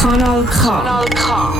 Kanal K.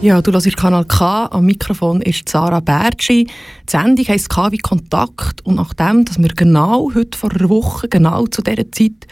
Ja, du hörst Kanal K. Am Mikrofon ist Sarah Bertschi. Die Sendung heisst K wie Kontakt. Und nachdem, dass wir genau heute vor einer Woche, genau zu dieser Zeit,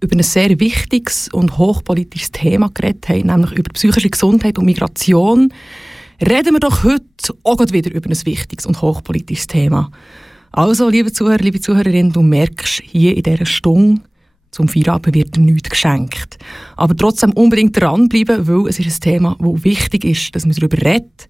über ein sehr wichtiges und hochpolitisches Thema geredet haben, nämlich über psychische Gesundheit und Migration, reden wir doch heute auch wieder über ein wichtiges und hochpolitisches Thema. Also, liebe Zuhörer, liebe Zuhörerinnen, du merkst hier in dieser Stunde, zum Feierabend wird nichts geschenkt. Aber trotzdem unbedingt dranbleiben, weil es ist ein Thema, das wichtig ist, dass man darüber redet.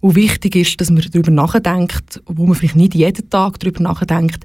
Und wichtig ist, dass man darüber nachdenkt, wo man vielleicht nicht jeden Tag darüber nachdenkt.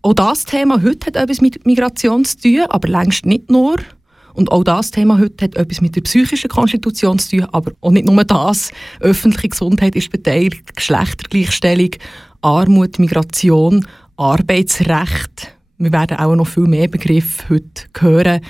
Auch das Thema heute hat etwas mit Migration zu tun, aber längst nicht nur. Und auch das Thema heute hat etwas mit der psychischen Konstitution zu tun, aber auch nicht nur das. Öffentliche Gesundheit ist beteiligt, Geschlechtergleichstellung, Armut, Migration, Arbeitsrecht, wir werden auch noch viel mehr Begriffe heute hören.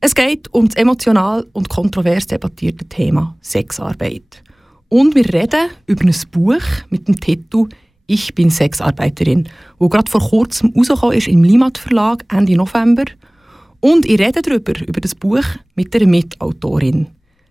Es geht um das emotional und kontrovers debattierte Thema Sexarbeit. Und wir reden über ein Buch mit dem Titel «Ich bin Sexarbeiterin», wo gerade vor kurzem rausgekommen ist im Limat Verlag Ende November. Und ich rede darüber, über das Buch mit einer Mitautorin.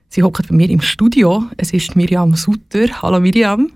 Sie hockt bei mir im Studio. Es ist Miriam Sutter. Hallo Miriam.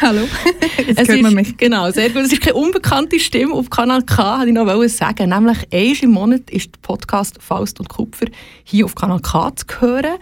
Hallo, jetzt es hört man mich. Genau, sehr gut. Es ist keine unbekannte Stimme auf Kanal K, wollte ich noch sagen. Nämlich einmal im Monat ist der Podcast Faust und Kupfer hier auf Kanal K zu hören.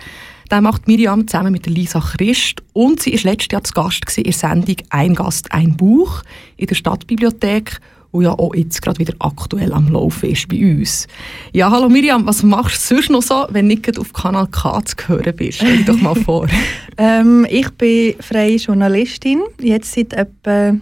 Den macht Miriam zusammen mit Lisa Christ und sie war letztes Jahr zu Gast in der Sendung «Ein Gast, ein Buch» in der Stadtbibliothek wo ja auch jetzt gerade wieder aktuell am Laufen ist bei uns. Ja, hallo Miriam, was machst du sonst noch so, wenn du nicht auf Kanal K zu hören bist? Stell dich doch mal vor. ähm, ich bin freie Journalistin, jetzt seit etwa,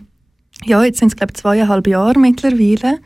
ja, jetzt sind es glaube zweieinhalb Jahre mittlerweile.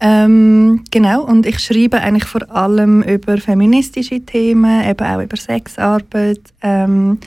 Ähm, genau, und ich schreibe eigentlich vor allem über feministische Themen, eben auch über Sexarbeit, ähm,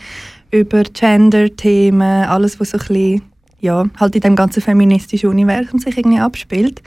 über Gender-Themen, alles, was so ein bisschen ja, halt in dem ganzen feministischen Universum sich irgendwie abspielt.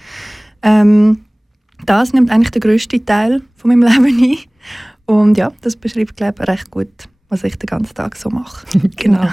Ähm, das nimmt eigentlich den grössten Teil von meinem Leben ein. Und ja, das beschreibt, glaube ich, recht gut, was ich den ganzen Tag so mache. genau.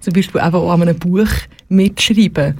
Zum Beispiel eben auch an einem Buch mitschreiben.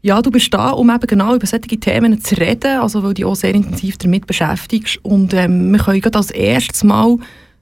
Ja, du bist da, um eben genau über solche Themen zu reden, also weil du dich auch sehr intensiv damit beschäftigst. Und ähm, wir können gerade als erstes Mal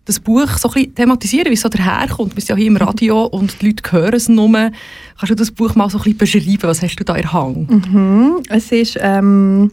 das Buch so ein bisschen thematisieren, wie es so daherkommt. Wir sind ja hier im Radio und die Leute hören es nur. Kannst du das Buch mal so ein bisschen beschreiben? Was hast du da in Hang? Mhm. Es ist ähm,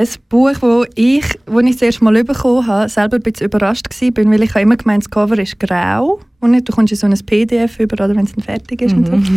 ein Buch, wo ich, wo ich das erste Mal bekommen habe, selber ein bisschen überrascht war, weil ich immer gemeint das Cover ist grau und nicht, du kommst in so ein PDF über, oder wenn es dann fertig ist. Mhm. Und, so.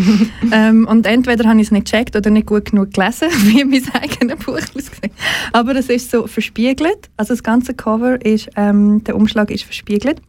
ähm, und entweder habe ich es nicht gecheckt oder nicht gut genug gelesen, wie mein eigenes Buch aussieht. Aber es ist so verspiegelt, also das ganze Cover ist, ähm, der Umschlag ist verspiegelt.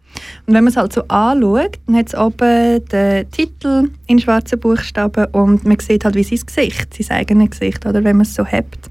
Und wenn man es halt so anschaut, dann hat es oben den Titel in schwarzen Buchstaben und man sieht halt wie sein Gesicht, sein eigenes Gesicht, oder wenn man es so hebt.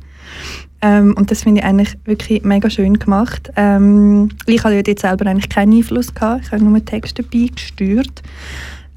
Ähm, und das finde ich eigentlich wirklich mega schön gemacht. Ähm, ich ja jetzt selber eigentlich keinen Einfluss gehabt. Ich habe nur Texte beigesteuert.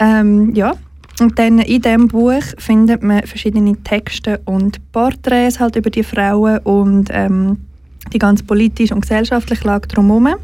Ähm, ja. Und dann in diesem Buch findet man verschiedene Texte und Porträts halt über die Frauen und ähm, die ganz politische und gesellschaftliche Lage drumherum.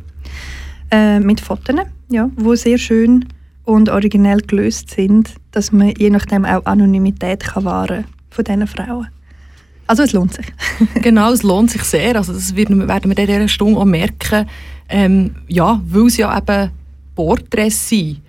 Äh, mit Fotos, ja, wo sehr schön und originell gelöst sind, dass man je nachdem auch Anonymität kann wahren von diesen Frauen. Also es lohnt sich. genau, es lohnt sich sehr. Also das werden wir in dieser Stunde auch merken, ähm, ja, weil es ja eben Porträts sind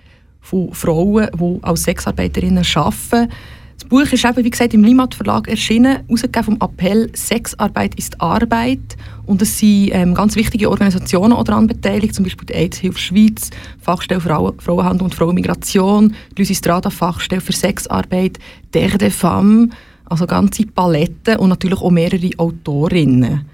von Frauen, die als Sexarbeiterinnen arbeiten. Das Buch ist eben, wie gesagt, im Limat Verlag erschienen, herausgegeben vom Appell «Sexarbeit ist Arbeit». Und es sind ähm, ganz wichtige Organisationen daran beteiligt, zum Beispiel die AIDS-Hilfe Schweiz, Fachstelle Frauen, Frauenhandel und Frauenmigration, die Lucy Fachstelle für Sexarbeit, «Terre des Femmes», also ganze Paletten und natürlich auch mehrere Autorinnen.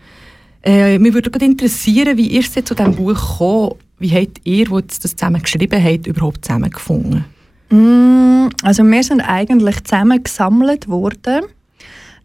Äh, mich würde interessieren, wie ihr zu diesem Buch gekommen? Wie habt ihr, die das zusammen geschrieben habt, überhaupt zusammengefunden? Mm, also wir sind eigentlich zusammen gesammelt worden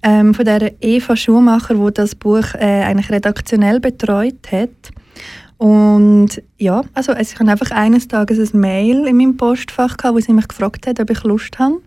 ähm, von der Eva Schumacher, die das Buch äh, eigentlich redaktionell betreut hat. Und ja, also ich hatte einfach eines Tages ein Mail in meinem Postfach, wo sie mich gefragt hat, ob ich Lust habe.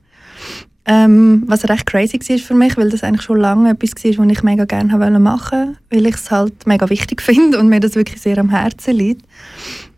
Ähm, was recht crazy war für mich, weil das eigentlich schon lange etwas war, was ich mega gerne machen wollte, weil ich es halt mega wichtig finde und mir das wirklich sehr am Herzen liegt.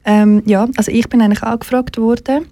Ähm, ja, also ich bin eigentlich angefragt worden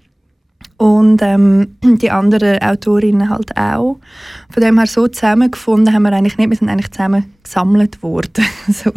und ähm, die anderen Autorinnen halt auch. Von dem her so zusammengefunden haben wir eigentlich nicht, wir sind eigentlich zusammen gesammelt worden. so.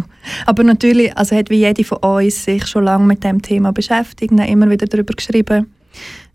Aber natürlich, also hat wie jede von uns sich schon lange mit dem Thema beschäftigt, immer wieder darüber geschrieben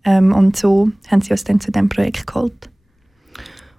ähm, und so haben sie uns dann zu dem Projekt geholt.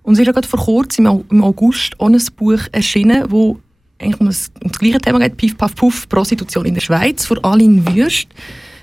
Und es ist vor kurzem im August auch ein Buch erschienen, wo eigentlich um das, um das gleiche Thema geht, Piff, Puff, Puff, Prostitution in der Schweiz, von Aline Würst.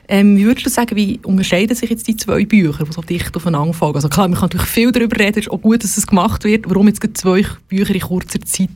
Ähm, wie würdest du sagen, wie unterscheiden sich jetzt die zwei Bücher, die so dicht aufeinander folgen? Also klar, man kann natürlich viel darüber reden, es ist auch gut, dass es gemacht wird. Warum jetzt zwei Bücher in kurzer Zeit?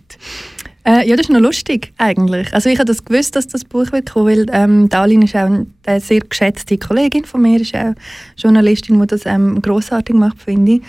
Äh, ja, das ist noch lustig eigentlich. Also ich habe das gewusst, dass das Buch wird kommen, weil ähm, Dalin ist auch eine sehr geschätzte Kollegin von mir, ist auch Journalistin, die das ähm, grossartig macht, finde ich.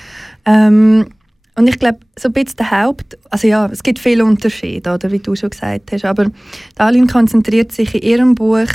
Ähm, und ich glaube, so ein bisschen der Haupt... Also ja, es gibt viele Unterschiede, oder, wie du schon gesagt hast, aber Dalin konzentriert sich in ihrem Buch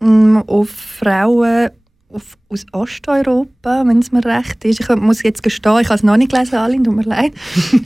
ähm, auf Frauen auf, aus Osteuropa, wenn es mir recht ist. Ich muss jetzt gestehen, ich habe es noch nicht gelesen, Aline, tut mir leid.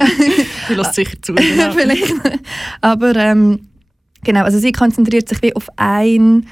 du lässt sicher zu. Genau. Vielleicht. Aber ähm, genau, also sie konzentriert sich wie auf einen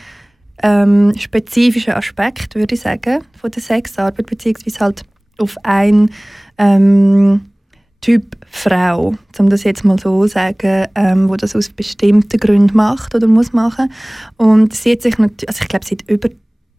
ähm, spezifischen Aspekt, würde ich sagen, von der Sexarbeit, beziehungsweise halt auf einen ähm, Typ Frau, um das jetzt mal so zu sagen, ähm, wo das aus bestimmten Gründen macht oder muss machen. Und sie hat sich, also ich glaube, seit über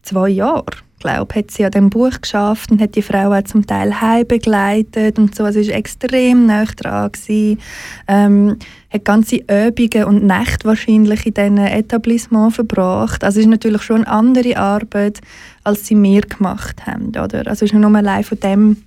zwei Jahren, glaube hat sie an dem Buch geschafft und hat die Frau auch zum Teil heim begleitet und so. Also ist extrem nah dran gewesen. Ähm, hat ganze Übungen und Nächte wahrscheinlich in diesen Etablissements verbracht. Also ist natürlich schon eine andere Arbeit, als sie mir gemacht haben, oder? Also ist nur allein von dem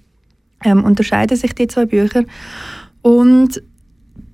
ähm, unterscheiden sich die zwei Bücher. Und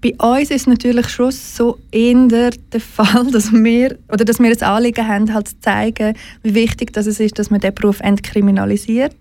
bei uns ist natürlich schon so eher der Fall, dass wir, oder dass wir das Anliegen haben, halt zu zeigen, wie wichtig das ist, dass man den Beruf entkriminalisiert,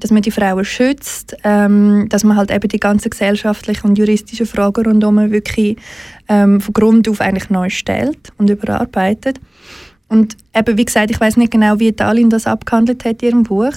dass man die Frauen schützt, ähm, dass man halt eben die ganzen gesellschaftlichen und juristischen Fragen rundherum wirklich ähm, von Grund auf eigentlich neu stellt und überarbeitet. Und eben, wie gesagt, ich weiß nicht genau, wie Dalin das abgehandelt hat in ihrem Buch,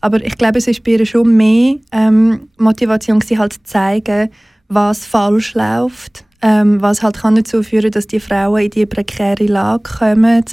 aber ich glaube, es ist bei ihr schon mehr ähm, Motivation, sie halt zu zeigen, was falsch läuft, ähm, was halt kann dazu führen, dass die Frauen in diese prekäre Lage kommen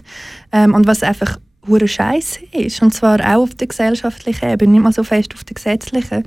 ähm, und was einfach hure Scheiße ist und zwar auch auf der gesellschaftlichen Ebene, nicht mal so fest auf der gesetzlichen.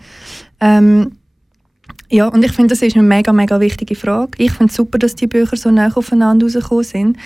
Ähm, ja, und ich finde, das ist eine mega, mega wichtige Frage. Ich finde es super, dass die Bücher so nah aufeinander rausgekommen sind,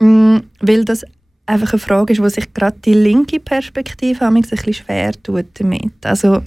weil das einfach eine Frage ist, wo sich gerade die linke Perspektive ein bisschen schwer tut damit. Also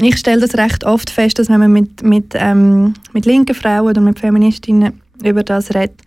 ich stelle das recht oft fest, dass wenn man mit, mit, ähm, mit linken Frauen oder mit Feministinnen über das redet,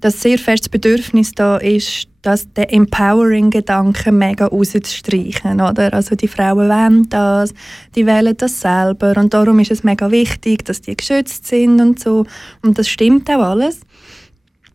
dass sehr fest das Bedürfnis da ist, dass der Empowering-Gedanke mega rauszustreichen, oder? Also die Frauen wollen das, die wählen das selber und darum ist es mega wichtig, dass die geschützt sind und so. Und das stimmt auch alles.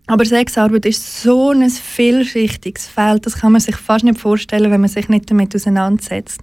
Aber Sexarbeit ist so ein vielschichtiges Feld, das kann man sich fast nicht vorstellen, wenn man sich nicht damit auseinandersetzt.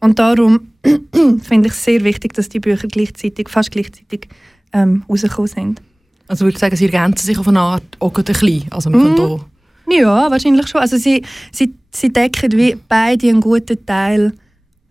Und darum finde ich es sehr wichtig, dass die Bücher gleichzeitig, fast gleichzeitig ähm, rausgekommen sind. Also würde ich sagen, sie ergänzen sich auf eine Art auch ein bisschen. Also man mm. kann ja, wahrscheinlich schon. Also sie, sie, sie decken wie beide einen guten Teil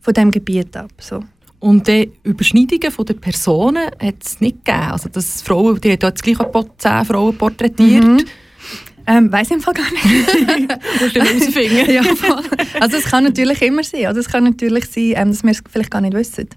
von dem Gebiet ab. So. Und die Überschneidungen von den Personen hat es nicht gegeben. Also das Frauen, die hat jetzt gleich zehn Frauen porträtiert. Mhm. Ähm, weiß ich im Fall gar nicht. Musst du herausfinden. ja, Also es kann natürlich immer sein. Oder es kann natürlich sein, ähm, dass wir es vielleicht gar nicht wissen.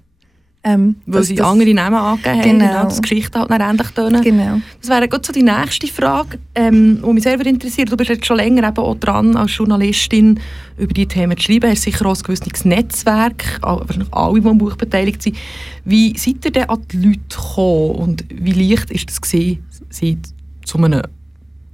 Ähm, Weil sie das, andere Namen angegeben haben, genau. dass die Geschichten halt ähnlich tönen. Genau. Das wäre gut so die nächste Frage, ähm, die mich sehr interessiert. Du bist jetzt schon länger eben auch dran, als Journalistin über diese Themen zu schreiben. Hast sicher auch ein gewisses Netzwerk, wahrscheinlich alle, die am Buch beteiligt sind. Wie seid ihr denn an die Leute gekommen und wie leicht ist das gewesen, sie zu einem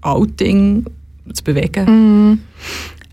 Outing zu bewegen? Mm.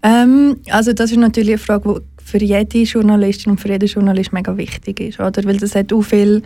Ähm, also das ist natürlich eine Frage, die für jede Journalistin und für jeden Journalist mega wichtig ist, oder? Weil das hat auch viel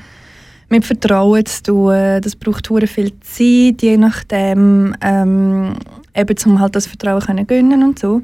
mit Vertrauen zu tun. Das braucht sehr viel Zeit, je nachdem, ähm, eben um halt das Vertrauen können gewinnen und so.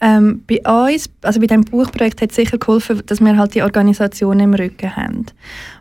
Ähm, bei uns, also bei diesem Buchprojekt hat es sicher geholfen, dass wir halt die Organisation im Rücken haben.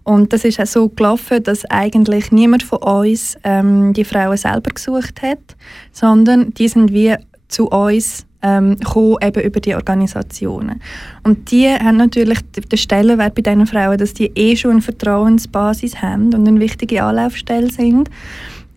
Und das ist auch so gelaufen, dass eigentlich niemand von uns ähm, die Frauen selber gesucht hat, sondern die sind wie zu uns ähm, kommen, eben über die Organisationen. Und die haben natürlich den Stellenwert bei diesen Frauen, dass die eh schon eine Vertrauensbasis haben und eine wichtige Anlaufstelle sind.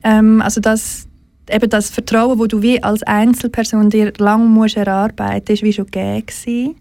Ähm, also das, eben das Vertrauen, das du wie als Einzelperson dir lang musst erarbeiten musst, wie schon gegeben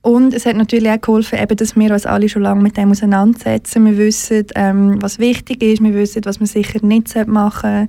und es hat natürlich auch geholfen, eben, dass wir uns alle schon lange mit dem auseinandersetzen. Wir wissen, ähm, was wichtig ist, wir wissen, was man sicher nicht machen sollte.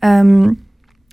Ähm,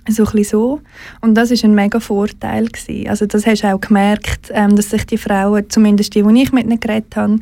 so ein so. Und das war ein mega Vorteil. Gewesen. Also das hast du auch gemerkt, ähm, dass sich die Frauen, zumindest die, die ich mit ihnen geredet habe,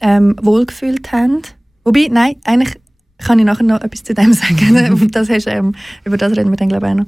ähm, wohlgefühlt haben. Wobei, nein, eigentlich kann ich nachher noch etwas zu dem sagen. das hast, ähm, über das reden wir dann glaube ich auch noch.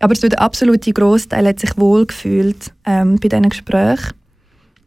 Aber so der absolute Großteil hat sich wohlgefühlt ähm, bei diesen Gesprächen.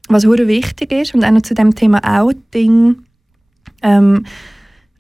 Was sehr wichtig ist und auch noch zu dem Thema Outing. Ähm,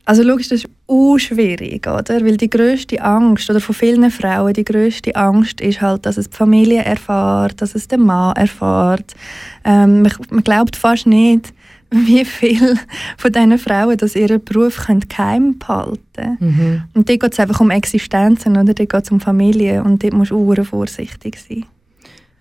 also logisch, das ist auch schwierig, oder? Weil die größte Angst, oder von vielen Frauen, die größte Angst ist halt, dass es die Familie erfährt, dass es der Mann erfährt. Ähm, man, man, glaubt fast nicht, wie viele von diesen Frauen dass ihren Beruf geheim behalten können. Mhm. Und dort geht es einfach um Existenzen, oder? Dort geht es um Familie und dort musst du auch vorsichtig sein.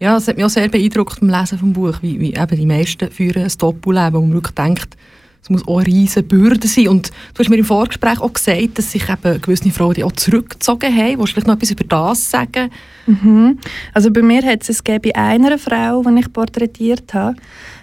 Ja, es hat mich auch sehr beeindruckt beim Lesen des Buches, wie, wie eben die meisten führen ein Doppelleben, wo man wirklich denkt, es muss auch eine riesige Bürde sein. Und du hast mir im Vorgespräch auch gesagt, dass sich eben gewisse Frauen die auch zurückgezogen haben. Willst du vielleicht noch etwas über das sagen? Mhm. Also bei mir hat es bei einer Frau, die ich porträtiert habe,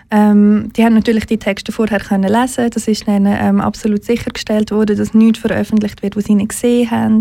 ähm, die haben natürlich die Texte vorher können lesen. Das ist ihnen ähm, absolut sichergestellt worden, dass nichts veröffentlicht wird, was sie nicht gesehen haben.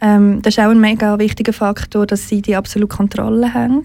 Ähm, das ist auch ein mega wichtiger Faktor, dass sie die absolute Kontrolle haben.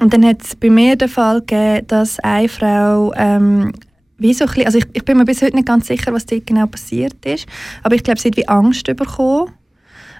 Und dann hat es bei mir den Fall gegeben, dass eine Frau ähm, wie so ein bisschen, also ich, ich bin mir bis heute nicht ganz sicher, was dort genau passiert ist, aber ich glaube, sie hat wie Angst bekommen.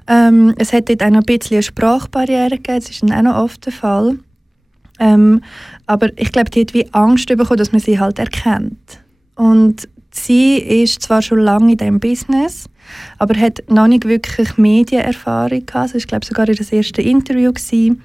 Ähm, es hat dort auch noch ein bisschen eine Sprachbarriere gegeben, das ist dann auch noch oft der Fall. Ähm, aber ich glaube, die hat wie Angst bekommen, dass man sie halt erkennt. Und sie ist zwar schon lange in diesem Business, aber hat noch nicht wirklich Medienerfahrung gehabt. Das war, glaube ich, sogar ihr erstes Interview. Gewesen.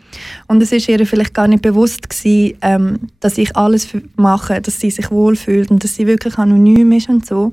Und es war ihr vielleicht gar nicht bewusst, gewesen, ähm, dass ich alles mache, dass sie sich wohlfühlt und dass sie wirklich anonym ist und so.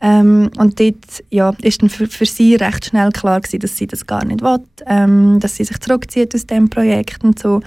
Ähm, und dort ja, ist dann für, für, sie recht schnell klar gewesen, dass sie das gar nicht will, ähm, dass sie sich zurückzieht aus dem Projekt und so.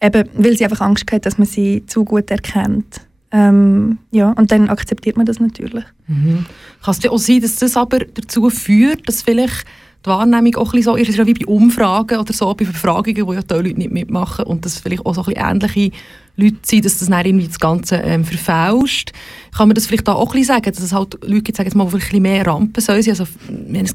Eben, weil sie einfach Angst hat, dass man sie zu gut erkennt. Ähm, ja, und dann akzeptiert man das natürlich. Mhm. Kann es auch sein, dass das aber dazu führt, dass vielleicht die Wahrnehmung auch ein so ist, wie bei Umfragen oder so, bei Befragungen, wo ja die Leute nicht mitmachen und dass vielleicht auch so ein ähnliche Leute sind, dass das dann irgendwie das Ganze ähm, verfälscht. Kann man das vielleicht auch ein sagen, dass es halt Leute gibt, sagen jetzt mal, die mehr Rampen sollen Also, es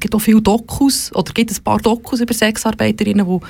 gibt auch viele Dokus, oder gibt ein paar Dokus über Sexarbeiterinnen, die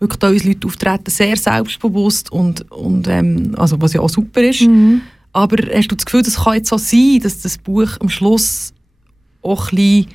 wirklich da uns Leute auftreten, sehr selbstbewusst und, und ähm, also was ja auch super ist. Mhm. Aber hast du das Gefühl, das kann jetzt so sein, dass das Buch am Schluss auch ein bisschen,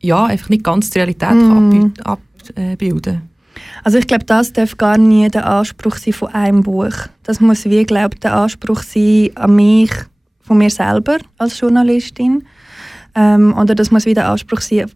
ja, einfach nicht ganz die Realität mm. abbilden kann? Also ich glaube, das darf gar nie der Anspruch sein von einem Buch. Das muss wie, glaube der Anspruch sein an mich, von mir selber als Journalistin. Ähm, oder das muss wieder der Anspruch sein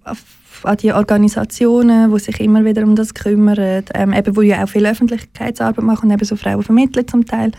an die Organisationen, die sich immer wieder um das kümmern, ähm, eben, wo ja auch viel Öffentlichkeitsarbeit machen und eben so Frauen vermitteln zum Teil.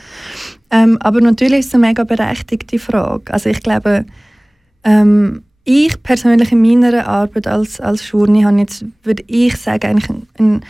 Ähm, aber natürlich ist es eine mega berechtigte Frage. Also ich glaube, ähm, ich persönlich in meiner Arbeit als, als Journi habe jetzt, würde ich sagen, eigentlich ein, ein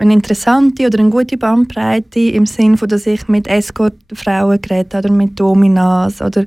eine interessante oder eine gute Bandbreite im Sinne dass ich mit Escort-Frauen geredet oder mit Dominas oder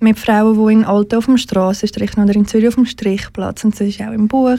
mit Frauen, die in Alten auf dem Strassenstrich oder in Zürich auf dem Strichplatz und das ist auch im Buch.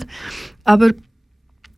Aber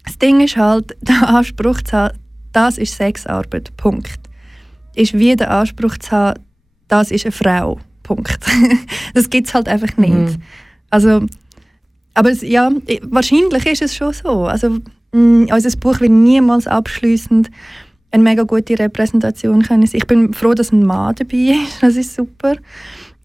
das Ding ist halt, der Anspruch zu haben, das ist Sexarbeit, Punkt. Ist wie der Anspruch zu haben, das ist eine Frau, Punkt. das gibt es halt einfach nicht. Mhm. Also, aber es, ja, wahrscheinlich ist es schon so. Also, Mm, unser Buch wird niemals abschließend eine mega gute Repräsentation können. Ich bin froh, dass ein Mann dabei ist. Das ist super.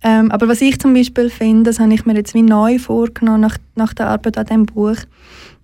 Ähm, aber was ich zum Beispiel finde, das habe ich mir jetzt wie neu vorgenommen nach, nach der Arbeit an diesem Buch,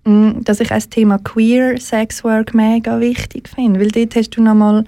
mm, dass ich das Thema Queer Sexwork mega wichtig finde. Weil dort hast du nochmal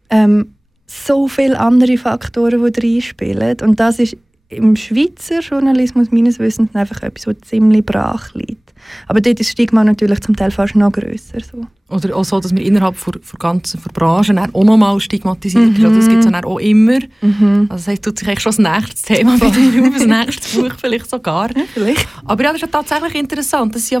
ähm, so viele andere Faktoren, die reinspielen. Und das ist im Schweizer Journalismus meines Wissens einfach etwas, was ziemlich brach liegt. Aber dort ist das Stigma natürlich zum Teil fast noch grösser. So. Oder auch so, dass wir innerhalb der, ganzen der Branche auch noch mal stigmatisiert mhm. Das gibt es auch immer. Mhm. Also das heisst, tut sich eigentlich schon das nächste Thema bei dir auf, das nächste Buch vielleicht sogar. Ja, vielleicht. Aber ja, das ist ja tatsächlich interessant. Das sind ja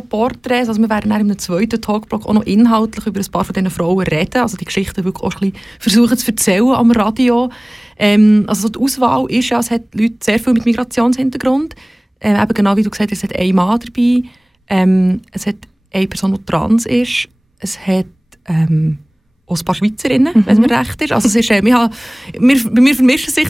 Porträts, also wir werden in einem zweiten Talkblock auch noch inhaltlich über ein paar von diesen Frauen reden, also die Geschichten wirklich auch ein bisschen versuchen zu erzählen am Radio. Ähm, also die Auswahl ist ja, es hat Leute sehr viel mit Migrationshintergrund. Ähm, eben genau wie du gesagt hast, es hat ein Mann dabei, ähm, es hat eine Person, die trans ist. Es hat ähm, auch ein paar Schweizerinnen, mhm. wenn es mir recht ist. Also es ist, äh, wir, wir, bei mir vermischen sich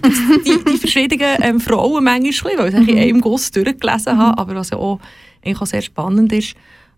die, die verschiedenen ähm, Frauen manchmal, weil ich mhm. in einem Guss durchgelesen habe, aber was ja auch, eigentlich auch sehr spannend ist.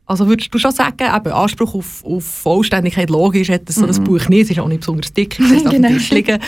Also würdest du schon sagen, eben Anspruch auf, auf Vollständigkeit, logisch hat das so ein mhm. Buch nicht, es ist auch nicht besonders dick, es ist auf genau. Liegen.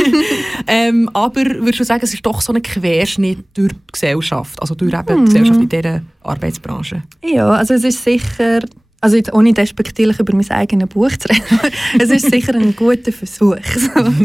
ähm, aber würdest du sagen, es ist doch so ein Querschnitt durch die Gesellschaft, also durch eben die Gesellschaft in dieser Arbeitsbranche? Ja, also es ist sicher also jetzt ohne despektierlich über mein eigenes Buch zu reden, es ist sicher ein guter Versuch.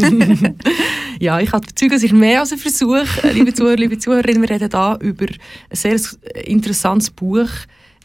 ja, ich habe Zeug, es ist mehr als ein Versuch. Liebe Zuhörer, liebe Zuhörerinnen, wir reden hier über ein sehr interessantes Buch.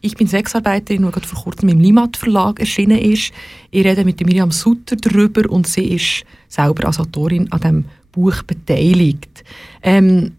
Ich bin Sexarbeiterin, die gerade vor kurzem im Limat Verlag erschienen ist. Ich rede mit Miriam Sutter darüber und sie ist selber als Autorin an diesem Buch beteiligt. Ähm,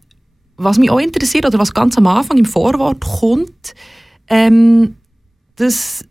was mich auch interessiert, oder was ganz am Anfang im Vorwort kommt, ähm, dass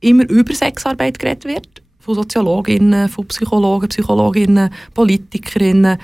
immer über Sexarbeit geredet wird. Von Soziologinnen, von Psychologen, Psychologinnen, Politikerinnen,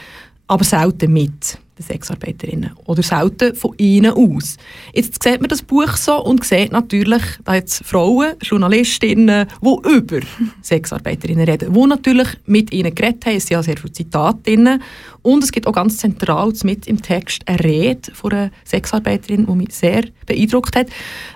aber selten mit den Sexarbeiterinnen oder selten von ihnen aus. Jetzt sieht man das Buch so und sieht natürlich, da jetzt Frauen, Journalistinnen, die über Sexarbeiterinnen reden, die natürlich mit ihnen geredet haben, es sind ja sehr viele Zitate und es gibt auch ganz zentral mit im Text eine Rede von einer Sexarbeiterin, die mich sehr beeindruckt hat.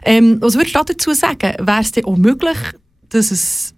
Ähm, was würdest du dazu sagen? Wäre es denn auch möglich, dass es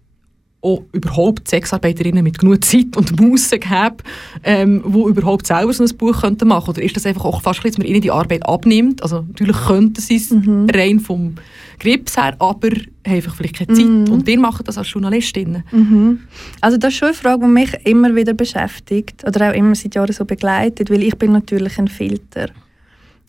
auch überhaupt Sexarbeiterinnen mit genug Zeit und Muße gäbe, ähm, die überhaupt selber so ein Buch könnten machen Oder ist das einfach auch fast, dass man ihnen die Arbeit abnimmt? Also natürlich könnten sie es mhm. rein vom Grips her, aber haben einfach vielleicht keine Zeit. Mhm. Und wir machen das als Journalistinnen. Mhm. Also das ist schon eine Frage, die mich immer wieder beschäftigt oder auch immer seit Jahren so begleitet, weil ich bin natürlich ein Filter.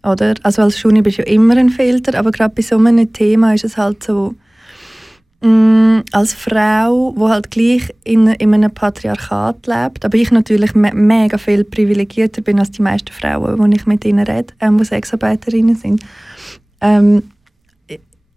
Oder? Also als Journalist bist du ja immer ein Filter, aber gerade bei so einem Thema ist es halt so, Mm, als Frau, die halt gleich in, in einem Patriarchat lebt, aber ich natürlich me mega viel privilegierter bin als die meisten Frauen, die ich mit ihnen rede, ähm, die Sexarbeiterinnen sind. Ähm,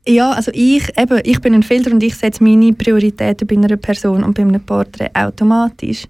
ja, also ich, eben, ich bin ein Filter und ich setze meine Prioritäten bei einer Person und bei einem Porträt automatisch.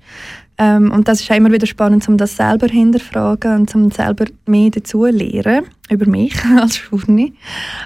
Ähm, und das ist immer wieder spannend, um das selber hinterfragen und um selber mehr dazu lernen über mich als Journey.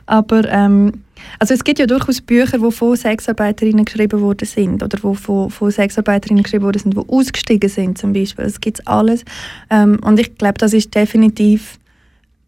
Aber ähm, also es gibt ja durchaus Bücher, die von Sexarbeiterinnen geschrieben worden sind oder wo von, von Sexarbeiterinnen geschrieben worden sind, die ausgestiegen sind zum Beispiel. Das gibt alles. Ähm, und ich glaube, das ist definitiv,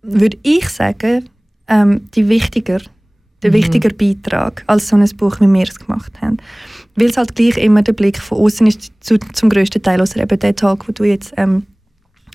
würde ich sagen, ähm, die wichtiger, der mhm. wichtiger Beitrag als so ein Buch, wie wir es gemacht haben. Weil es halt gleich immer der Blick von außen ist, zu, zum größten Teil, außer eben der Tag, den du jetzt ähm,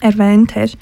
erwähnt hast.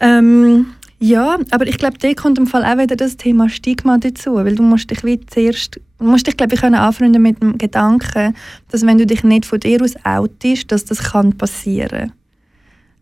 Ähm, ja, aber ich glaube, da kommt im Fall auch wieder das Thema Stigma dazu, weil du musst dich wie zuerst, musst dich glaube ich können anfreunden mit dem Gedanken, dass wenn du dich nicht von dir aus outest, dass das kann passieren.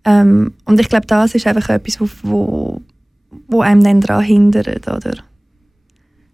Ähm, und ich glaube, das ist einfach etwas, wo, wo, einem dann daran hindert, oder?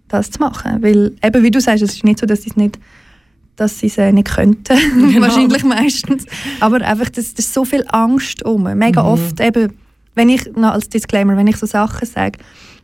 Das zu machen, weil eben wie du sagst, es ist nicht so, dass sie es nicht dass sie es äh, nicht könnten, genau. wahrscheinlich meistens. Aber einfach, das, das ist so viel Angst um. Mega mhm. oft eben wenn ich, noch als Disclaimer, wenn ich so Sachen sage,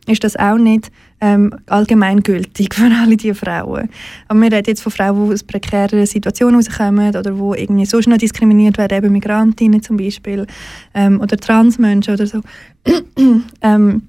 ist das auch nicht ähm, allgemeingültig für alle diese Frauen. Aber wir reden jetzt von Frauen, die aus prekären Situationen rauskommen oder die irgendwie so schnell diskriminiert werden, eben Migrantinnen zum Beispiel ähm, oder Transmenschen oder so. ähm,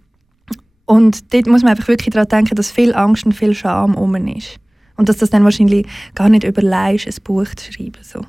und dort muss man einfach wirklich daran denken, dass viel Angst und viel Scham um ist. Und dass das dann wahrscheinlich gar nicht überleist, ein Buch zu schreiben. So.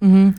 Mhm.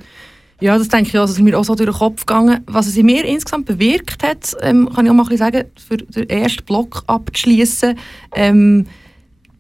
Ja, das denke ich auch. Das ist mir auch so durch den Kopf gegangen. Was es in mir insgesamt bewirkt hat, ähm, kann ich auch mal ein sagen, für den ersten Block abzuschließen, ähm,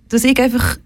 dass ich einfach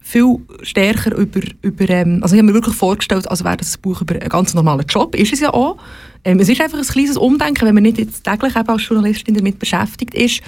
viel stärker über, über ähm, also ich habe mir wirklich vorgestellt, als wäre das Buch über einen ganz normalen Job, ist es ja auch. Ähm, es ist einfach ein kleines Umdenken, wenn man nicht jetzt täglich eben als Journalistin damit beschäftigt ist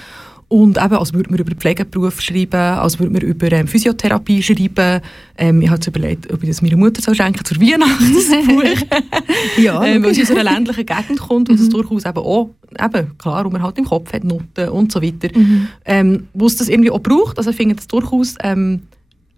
und eben, als würde man über Pflegeberuf schreiben, als würde man über ähm, Physiotherapie schreiben. Ähm, ich habe jetzt überlegt, ob ich das meiner Mutter soll schenken zur Weihnachtsbuch. ja, ähm, weil sie aus einer ländlichen Gegend kommt und mhm. das durchaus eben auch, eben, klar, und man halt im Kopf hat Noten und so weiter, mhm. ähm, wo es das irgendwie auch braucht. Also ich finde das durchaus... Ähm,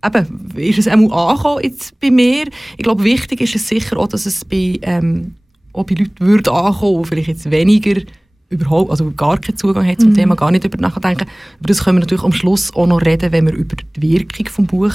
eben, ist es einmal angekommen jetzt bei mir. Ich glaube, wichtig ist es sicher auch, dass es bei, ähm, auch bei Leuten würde ankommen, vielleicht jetzt weniger überhaupt, also gar keinen Zugang hat zum mhm. Thema, gar nicht über nachdenken. Über das können wir natürlich am Schluss auch noch reden, wenn wir über die Wirkung vom Buch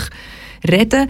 reden.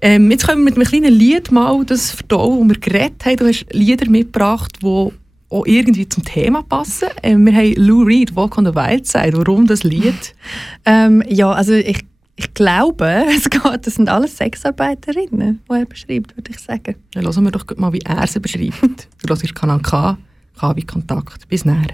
Ähm, jetzt können wir mit einem kleinen Lied mal das verdauen, wo wir geredet haben. Du hast Lieder mitgebracht, die auch irgendwie zum Thema passen. Ähm, wir haben Lou Reed, Walk on the Wild Side. Warum das Lied? ähm, ja, also ich ich glaube, es geht, das sind alles Sexarbeiterinnen, die er beschreibt, würde ich sagen. Dann hören wir doch mal, wie er sie beschreibt. du hörst Kanal K, K wie Kontakt. Bis näher.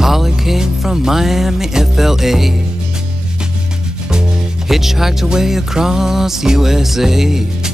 Holly came from Miami, FLA. Hitchhiked away across USA.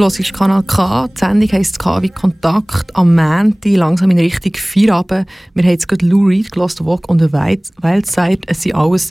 hörst Kanal K, die Sendung heisst K wie Kontakt, am Montag, langsam in Richtung Feierabend. Wir haben jetzt gerade Lou Reed gehört, Walk on the Wild Side. Es sind alles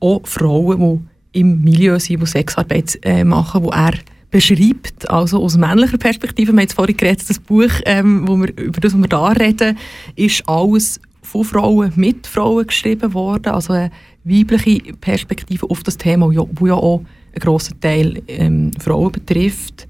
auch Frauen, die im Milieu sind, die Sexarbeit äh, machen, wo er beschreibt, also aus männlicher Perspektive, wir haben jetzt vorhin geredet, das Buch, ähm, wo wir, über das wir da reden, ist alles von Frauen mit Frauen geschrieben worden, also eine weibliche Perspektive auf das Thema, wo ja auch einen grossen Teil ähm, Frauen betrifft.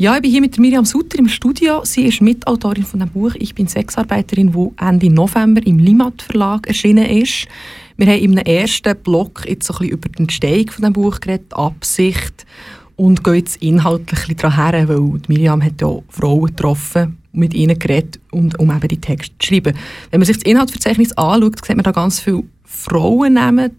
Ja, ich bin hier mit Miriam Sutter im Studio. Sie ist Mitautorin von dem Buch «Ich bin Sexarbeiterin», wo Ende November im Limat Verlag erschienen ist. Wir haben im ersten Block jetzt so ein bisschen über die Entstehung von dem Buch geredet, Absicht und gehen jetzt inhaltlich daran her, weil Miriam hat ja Frauen getroffen, mit ihnen geredet, und, um eben die Texte zu schreiben. Wenn man sich das Inhaltsverzeichnis anschaut, sieht man da ganz viele Frauen nehmen,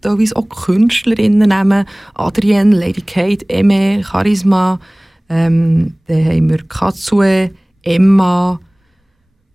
teilweise auch Künstlerinnen nehmen, Adrienne, Lady Kate, Emme, Charisma, ähm, dann haben wir Katsue, Emma,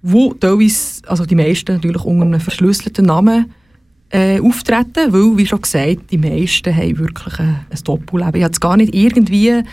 wo teilweise, also die meisten natürlich unter einem verschlüsselten Namen äh, auftreten, weil, wie schon gesagt, die meisten haben wirklich ein, ein Doppelleben. Ich habe es gar nicht irgendwie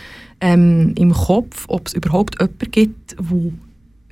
ähm, im Kopf, ob es überhaupt jemanden gibt, wo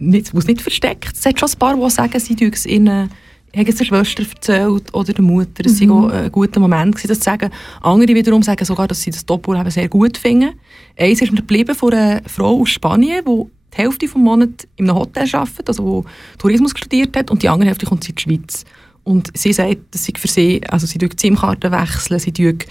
nicht, es nicht versteckt. Es hat schon ein paar, die sagen, sie es ihnen haben es der Schwester erzählt oder der Mutter, es mhm. war ein guter Moment, das zu sagen. Andere wiederum sagen sogar, dass sie das Doppelleben sehr gut finden. Eins ist mir geblieben von einer Frau aus Spanien, die die Hälfte des Monats in einem Hotel arbeitet, also Tourismus studiert hat, und die andere Hälfte kommt in die Schweiz. Und sie sagt, dass sie für sie, also sie tut SIM-Karten wechseln, sie tut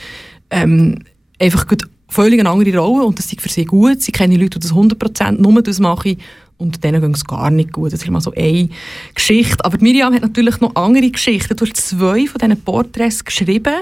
ähm, einfach völlig eine andere Rolle und das ist für sie gut. Sie kennen Leute, die das 100% nur das machen und denen geht es gar nicht gut. Das ist mal so eine Geschichte. Aber Miriam hat natürlich noch andere Geschichten. Du hast zwei von diesen Porträts geschrieben,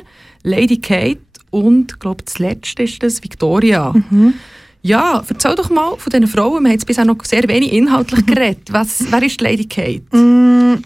Lady Kate und, ich glaube, das letzte ist das, Victoria. Mhm. Ja, erzähl doch mal von diesen Frauen. Wir haben jetzt bisher noch sehr wenig inhaltlich geredet. Was, wer ist Lady Kate? Mm,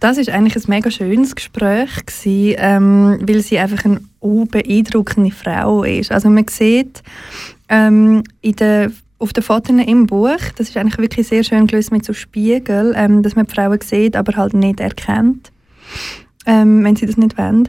das ist eigentlich ein mega schönes Gespräch gewesen, ähm, weil sie einfach eine beeindruckende Frau ist. Also man sieht ähm, in der auf den Fotos im Buch, das ist eigentlich wirklich sehr schön gelöst mit so Spiegel, ähm, dass man die Frauen sieht, aber halt nicht erkennt, ähm, wenn sie das nicht wollen.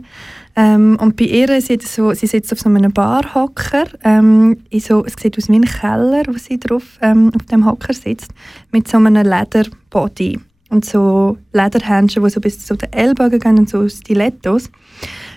Ähm, und bei ihr sieht so, sie sitzt auf so einem Barhocker, ähm, so, es sieht aus wie ein Keller, wo sie drauf ähm, auf dem Hocker sitzt, mit so einem Lederbody und so Lederhändchen, die so bis zu den Ellbogen gehen und so Stilettos.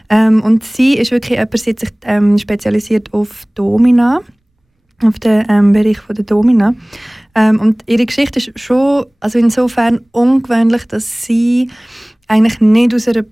Ähm, und sie ist wirklich jemand, sie hat sich ähm, spezialisiert auf Domina, auf den ähm, Bereich von der Domina. Ähm, und ihre Geschichte ist schon, also insofern ungewöhnlich, dass sie eigentlich nicht aus einer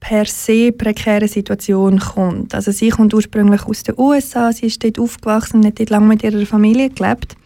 per se prekären Situation kommt. Also sie kommt ursprünglich aus den USA, sie ist dort aufgewachsen und hat dort lange mit ihrer Familie gelebt.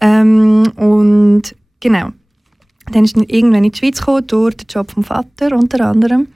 Ähm, und genau, dann ist sie irgendwann in die Schweiz gekommen, durch den Job vom Vater unter anderem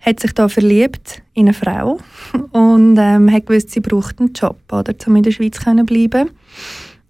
hat sich da verliebt in eine Frau und ähm, hat gewusst, sie braucht einen Job, oder, um in der Schweiz zu bleiben.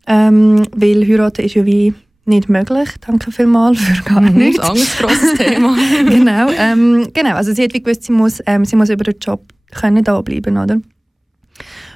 Ähm, weil heiraten ist ja wie nicht möglich. Danke vielmals für gar mhm, nichts. Ein anderes grosses Thema. genau, ähm, genau, also sie hat wie gewusst, sie muss, ähm, sie muss über den Job können da bleiben, oder?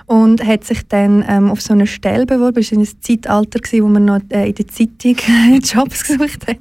und hat sich dann ähm, auf so eine Stelle beworben. Das war ein Zeitalter, gewesen, wo man noch äh, in der Zeitung Jobs gesucht hat,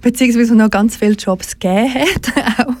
beziehungsweise noch ganz viele Jobs gegeben hat. auch.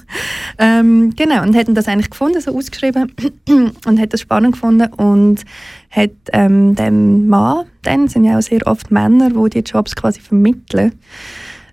Ähm, genau, und hat das eigentlich gefunden, so ausgeschrieben und hat das spannend gefunden und hat ähm, dem Mann, dann sind ja auch sehr oft Männer, die die Jobs quasi vermitteln,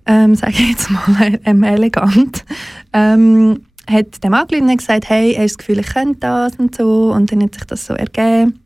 ähm, sage ich jetzt mal ähm, elegant, ähm, hat dem angerufen und gesagt, hey, hast du das Gefühl, ich könnte das und so. Und dann hat sich das so ergeben,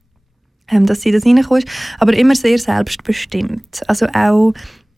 ähm, dass sie das reinkommt. Aber immer sehr selbstbestimmt. Also auch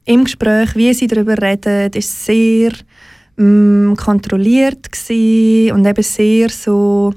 im Gespräch, wie sie darüber reden, ist sehr ähm, kontrolliert und eben sehr so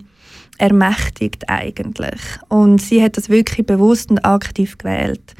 ermächtigt eigentlich. Und sie hat das wirklich bewusst und aktiv gewählt.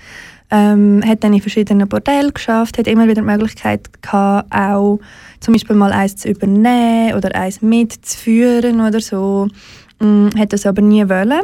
Ähm, hat dann in verschiedenen Bordellen geschafft, hat immer wieder die Möglichkeit gehabt, auch zum Beispiel mal eins zu übernehmen oder eins mitzuführen oder so. Ähm, hat das aber nie wollen,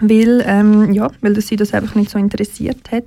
weil, ähm, ja, weil sie das einfach nicht so interessiert hat.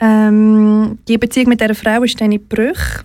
Ähm, die Beziehung mit dieser Frau ist dann in Bruch,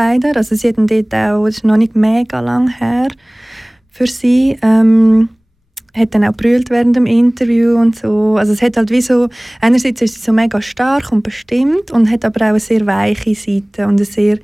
leider. Also sie hat dort auch, das ist noch nicht mega lang her für sie. Ähm, hat dann auch brüllt während dem Interview und so. Also es hat halt wie so, einerseits ist sie so mega stark und bestimmt und hat aber auch eine sehr weiche Seite und eine sehr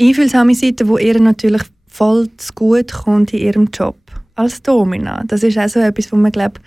einfühlsame Seite, wo ihr natürlich voll zu gut kommt in ihrem Job als Domina. Das ist auch so etwas, wo man glaube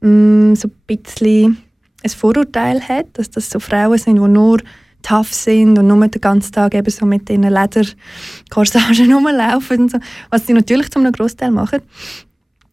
mm, so ein bisschen ein Vorurteil hat, dass das so Frauen sind, die nur tough sind und nur den ganzen Tag eben so mit ihren Lederkorsagen rumlaufen und so, was sie natürlich zu einem Großteil machen.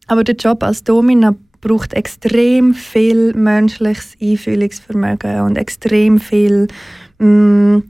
Aber der Job als Domina braucht extrem viel menschliches Einfühlungsvermögen und extrem viel mh, mm,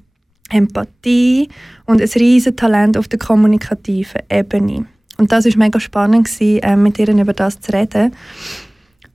Empathie und ein riesiges Talent auf der kommunikativen Ebene. Und das war mega spannend, gewesen, äh, mit ihr über das zu reden.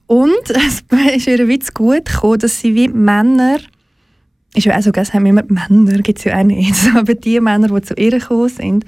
Und es ist ihr Witz gut gekommen, dass sie wie Männer, ist ja auch so, es haben immer Männer, gibt es ja auch nicht, aber die Männer, die zu ihr gekommen sind,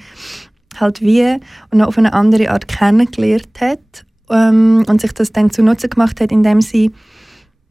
halt wie und auf eine andere Art kennengelernt hat ähm, und sich das dann zunutze gemacht hat, indem sie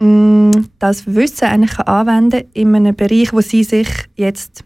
mm, das Wissen eigentlich anwenden in einem Bereich, wo sie sich jetzt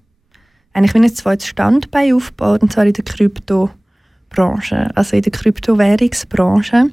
eigentlich wie ein zweites Standbein aufbaut, und zwar in der Kryptobranche, also in der Kryptowährungsbranche.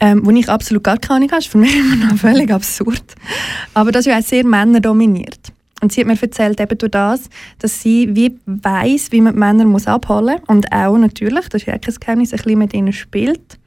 Ähm, wo ich absolut gar keine Ahnung habe, ist für mich immer noch völlig absurd. Aber das ist ja auch sehr männerdominiert. Und sie hat mir erzählt, eben durch das, dass sie wie weiss, wie man die Männer muss abholen muss. Und auch natürlich, das ist ja kein Geheimnis, ein bisschen mit ihnen spielt.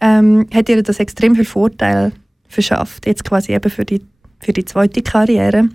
Ähm, hat ihr das extrem viel Vorteil verschafft. Jetzt quasi eben für die, für die zweite Karriere.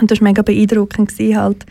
Und das war mega beeindruckend gewesen, halt.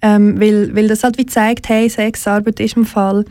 Ähm, weil, weil das halt wie zeigt, hey, Sexarbeit ist im Fall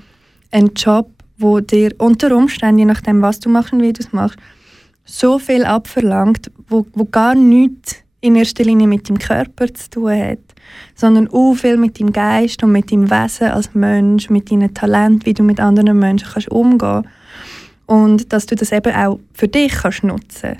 ein Job, wo dir unter Umständen, je nachdem, was du machst und wie du es machst, so viel abverlangt, wo, wo gar nichts in erster Linie mit dem Körper zu tun hat, sondern auch viel mit dem Geist und mit dem Wesen als Mensch, mit deinem Talent, wie du mit anderen Menschen kannst umgehen und dass du das eben auch für dich kannst nutzen.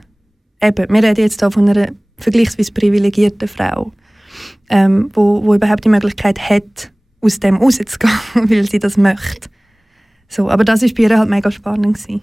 Eben, wir reden jetzt hier von einer vergleichsweise privilegierten Frau, ähm, wo, wo überhaupt die Möglichkeit hat, aus dem rauszugehen, weil sie das möchte. So, aber das war bei ihr halt mega spannend. Gewesen.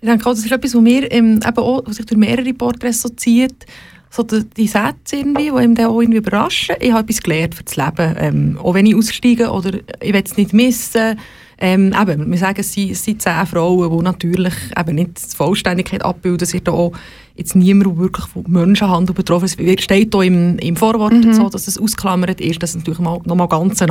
Ich denke auch, das ist etwas, was, mir, ähm, eben auch, was sich durch mehrere Porträts so zieht, so die, die Sätze irgendwie, die ihm dann auch irgendwie überraschen. Ich habe etwas gelernt für das Leben. Ähm, auch wenn ich aussteige oder ich will es nicht missen. Ähm, eben, wir sagen, es sind, es sind zehn Frauen, die natürlich eben nicht die Vollständigkeit abbilden. Es wird auch jetzt niemand, wirklich von Menschenhandel betroffen ist. Es steht hier im, im Vorwort, mhm. so, dass es ausklammert ist. Das ist natürlich mal, nochmal ganz ein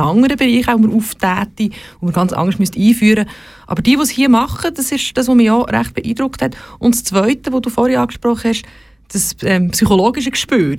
anderer Bereich, wo wir auftäten und wir ganz anders müssen einführen Aber die, die es hier machen, das ist das, was mich auch recht beeindruckt hat. Und das Zweite, was du vorhin angesprochen hast, das ähm, psychologische Gespür.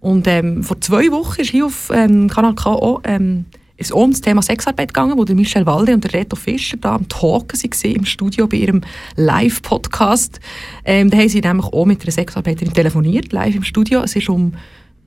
Und ähm, vor zwei Wochen ist hier auf ähm, Kanal K auch, ähm, ist um das Thema Sexarbeit gegangen, wo der Michel Walde und der Reto Fischer da am Talken waren im Studio bei ihrem Live-Podcast. Ähm, da haben sie nämlich auch mit einer Sexarbeiterin telefoniert, live im Studio. Es ist um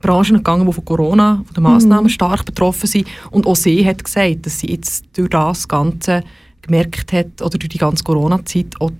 Branchen gegangen, die von Corona, von den Massnahmen mhm. stark betroffen sind. Und auch sie hat gesagt, dass sie jetzt durch das Ganze gemerkt hat, oder durch die ganze Corona-Zeit, auch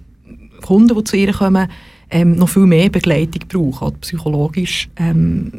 Kunden, die zu ihr kommen, ähm, noch viel mehr Begleitung brauchen, auch psychologisch, ähm,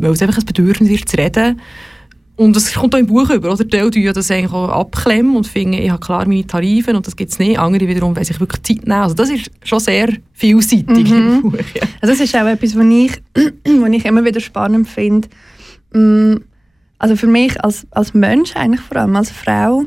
weil es einfach ein Bedürfnis ist, zu reden. Und das kommt auch im Buch über, oder? Teil ja das eigentlich auch abklemmen und finden, ich habe klar meine Tarife und das gibt es nicht. Andere wiederum weil sich wirklich Zeit nehmen. Also das ist schon sehr vielseitig mhm. im Buch. Ja. Also das ist auch etwas, was ich, was ich immer wieder spannend finde. Mm, also für mich als, als Mensch, eigentlich vor allem als Frau,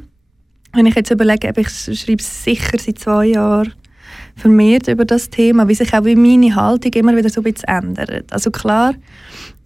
wenn ich jetzt überlege, ich schreibe sicher seit zwei Jahren vermehrt über das Thema, wie sich auch wie meine Haltung immer wieder so ein bisschen ändert. Also klar,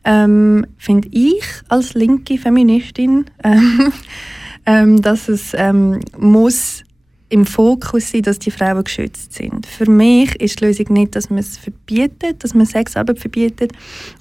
ähm, finde ich als linke Feministin, ähm, ähm, dass es ähm, muss im Fokus sein, dass die Frauen geschützt sind. Für mich ist die Lösung nicht, dass man es verbietet, dass man Sexarbeit verbietet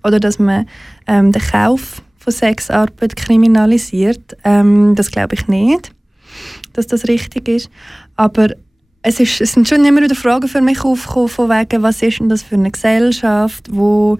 oder dass man ähm, den Kauf von Sexarbeit kriminalisiert. Das glaube ich nicht, dass das richtig ist. Aber es, ist, es sind schon immer wieder Fragen für mich aufgekommen, von wegen, was ist denn das für eine Gesellschaft, wo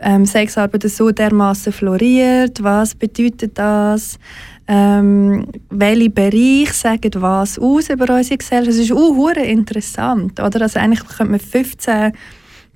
ähm, Sexarbeit so dermaßen floriert, was bedeutet das, ähm, welche Bereiche sagen was aus über unsere Gesellschaft. Das ist auch interessant, oder? Also eigentlich könnte man 15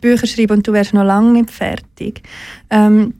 Bücher schreiben und du wärst noch lange nicht fertig. Ähm,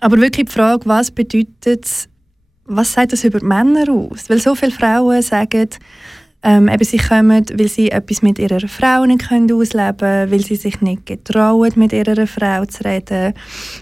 aber wirklich die Frage, was bedeutet was sagt das über Männer aus? Weil so viele Frauen sagen, ähm, eben, sie kommen, weil sie etwas mit ihrer Frau nicht können ausleben können, weil sie sich nicht getrauen, mit ihrer Frau zu reden.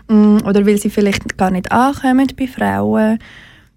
Ähm, oder weil sie vielleicht gar nicht ankommen bei Frauen.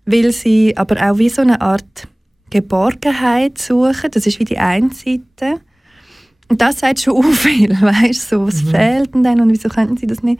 Weil sie aber auch wie so eine Art Geborgenheit suchen. Das ist wie die eine Seite. Und das sagt schon auch viel, weißt so, was mhm. fehlt denn und wieso könnten sie das nicht?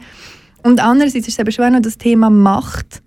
Und andererseits ist es eben schon auch noch das Thema Macht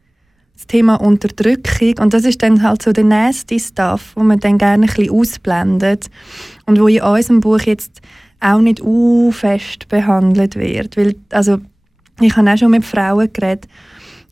das Thema Unterdrückung. Und das ist dann halt so der nasty Stuff, wo man dann gerne ein bisschen ausblendet und wo in unserem Buch jetzt auch nicht u fest behandelt wird. Weil, also, ich habe auch schon mit Frauen geredet,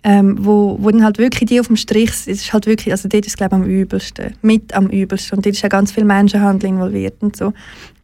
ähm, wo, wo dann halt wirklich die auf dem Strich sind. ist halt wirklich, also dort ist es glaube ich am übelsten, mit am übelsten und dort ist ja ganz viel Menschenhandel involviert und so,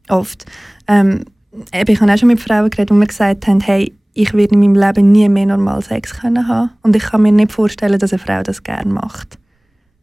oft. Ähm, ich habe auch schon mit Frauen geredet, wo mir gesagt haben, hey, ich werde in meinem Leben nie mehr normal Sex können haben und ich kann mir nicht vorstellen, dass eine Frau das gerne macht.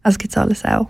Also gibt es alles auch.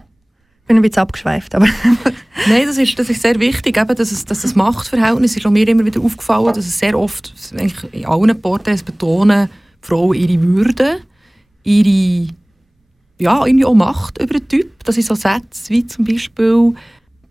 Ich bin ein bisschen abgeschweift, aber... Nein, das ist, das ist sehr wichtig, eben, dass, es, dass das Machtverhältnis ist mir immer wieder aufgefallen, dass es sehr oft, eigentlich in allen Porträts betonen, Frauen ihre Würde, ihre ja, irgendwie auch Macht über den Typ. Das sind so Sätze wie zum Beispiel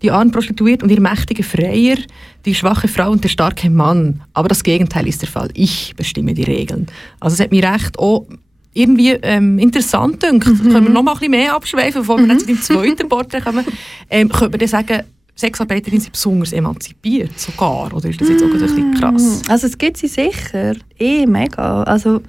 die arme Prostituierte und ihr mächtige Freier, die schwache Frau und der starke Mann. Aber das Gegenteil ist der Fall. Ich bestimme die Regeln. Also es hat mich recht auch irgendwie ähm, interessant gedacht. Mhm. Können wir noch mal ein bisschen mehr abschweifen, bevor wir mhm. zu dem zweiten Porträt kommen. Ähm, könnte man dann sagen, Sexarbeiterinnen sind besonders emanzipiert sogar? Oder ist das jetzt auch ein bisschen krass? Also es gibt sie sicher. Eh, mega. Also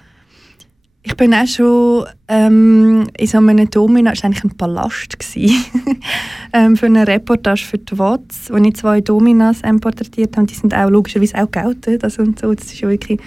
ich bin auch schon ähm, in so einem Domina, das war eigentlich ein Palast, ähm, für eine Reportage für die WOTS, wo ich zwei Dominas ähm, porträtiert habe. Die sind auch logischerweise auch geoutet. Also und so. Das ist ja wirklich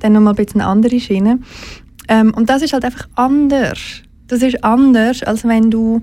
dann nochmal ein bisschen eine andere Schiene. Ähm, und das ist halt einfach anders. Das ist anders, als wenn du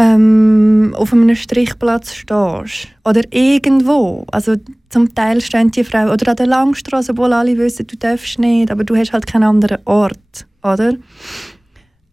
ähm, auf einem Strichplatz stehst oder irgendwo. Also zum Teil stehen die Frauen oder an der Langstrasse, obwohl alle wissen, du darfst nicht, aber du hast halt keinen anderen Ort, oder?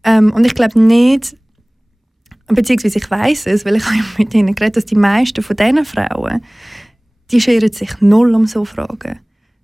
Ähm, und ich glaube nicht, beziehungsweise ich weiß es, weil ich habe mit ihnen geredet, dass die meisten von diesen Frauen, die scheren sich null um so Fragen.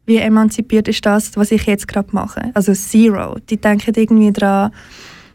Wie emanzipiert ist das, was ich jetzt gerade mache? Also zero. Die denken irgendwie daran,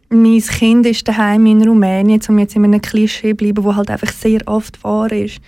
mein Kind ist daheim in Rumänien, um jetzt in einem Klischee zu bleiben, wo halt einfach sehr oft wahr ist.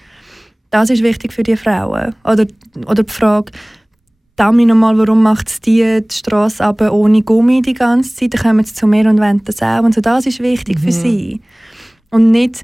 Das ist wichtig für die Frauen. Oder, oder die Frage, Dami nochmal, warum macht es die, die Straße aber ohne Gummi die ganze Zeit? Dann kommen sie zu mir und wollen das auch. Und so, das ist wichtig mhm. für sie. Und nicht,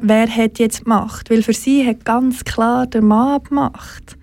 wer hat jetzt gemacht. Weil für sie hat ganz klar der Mann gemacht.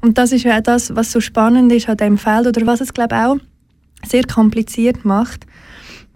Und das ist ja auch das, was so spannend ist an diesem Feld oder was es, glaube ich, auch sehr kompliziert macht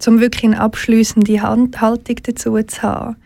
um wirklich eine abschließende Haltung dazu zu haben.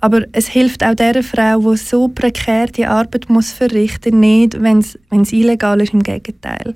Aber es hilft auch der Frau, die so prekär die Arbeit muss verrichten nicht, wenn es illegal ist, im Gegenteil.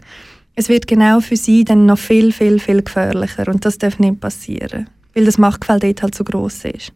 Es wird genau für sie dann noch viel, viel, viel gefährlicher und das darf nicht passieren, weil das Machtgefälle dort halt so groß ist.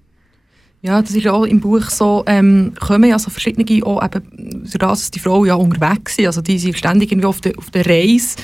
Ja, das ist auch im Buch so, ähm, kommen ja so verschiedene, auch eben, durch das, dass die Frauen ja unterwegs sind, also die sind ständig irgendwie auf der, auf der Reise,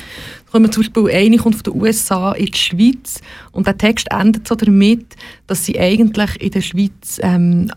kommen zum Beispiel eine kommt von den USA in die Schweiz und der Text endet so damit, dass sie eigentlich in der Schweiz ähm,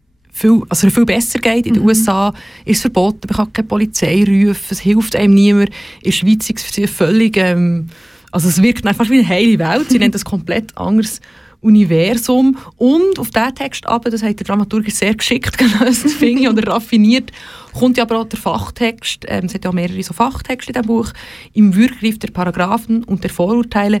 viel, also viel besser geht. In den mhm. USA ist es verboten, man kann keine Polizei rufen, es hilft einem niemand. In der Schweiz ist es völlig, ähm, also es wirkt einfach wie eine heile Welt, sie nennt das komplett anders Universum. Und auf diesen Text aber, das hat der Dramaturg sehr geschickt gelöst, finde ich, oder raffiniert, kommt ja aber auch der Fachtext, ähm, es hat ja mehrere so Fachtexte in diesem Buch, im Würgriff der Paragraphen und der Vorurteile,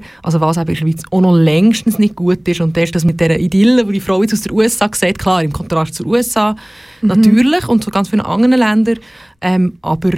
also was eben in der Schweiz auch noch längstens nicht gut ist und das ist das mit dieser Idylle, wo die Frau jetzt aus der USA sieht, klar, im Kontrast zur USA mhm. natürlich und zu ganz vielen anderen Ländern, ähm, aber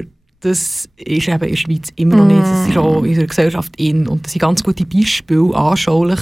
das ist eben in der Schweiz immer noch nicht. Das ist auch in unserer Gesellschaft in. Und das sind ganz gute Beispiele, anschaulich.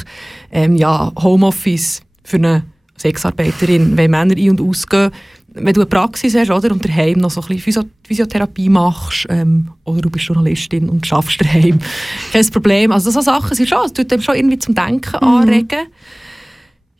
Ähm, ja, Homeoffice für eine Sexarbeiterin, wenn Männer ein- und ausgehen. Wenn du eine Praxis hast oder, und daheim noch so ein bisschen Physiotherapie machst ähm, oder du bist Journalistin und schaffst daheim, kein Problem. Also so Sachen sind schon, es tut einem schon irgendwie zum Denken mhm. anregen.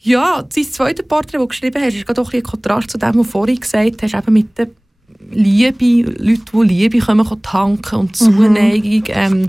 Ja, dein zweite Porträt, das du geschrieben hast, ist gerade auch ein Kontrast zu dem, was du vorhin gesagt hast, eben mit den Liebe, Leute, die Liebe kommen, tanken und mhm. Zuneigung. Ähm,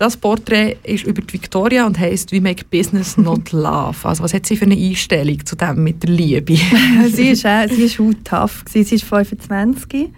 das Porträt ist über die Victoria und heißt «We make business, not love». Also was hat sie für eine Einstellung zu dem mit der Liebe? sie ist auch, sie ist auch tough. Sie ist 25.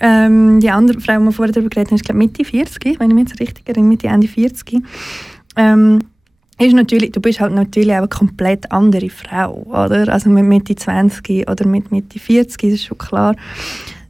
Ähm, die andere Frau, die wir vorher darüber geredet haben, ist glaube Mitte 40, wenn ich mich jetzt richtig erinnere, Mitte, Ende 40. Ähm, ist natürlich, du bist halt natürlich auch eine komplett andere Frau, oder? Also mit Mitte 20 oder mit Mitte 40, das ist schon klar.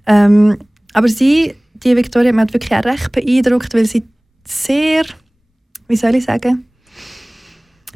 Ähm, aber sie, die Victoria, hat mich wirklich auch recht beeindruckt, weil sie sehr, wie soll ich sagen,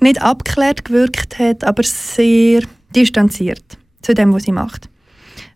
nicht abgeklärt gewirkt hat, aber sehr distanziert zu dem, was sie macht.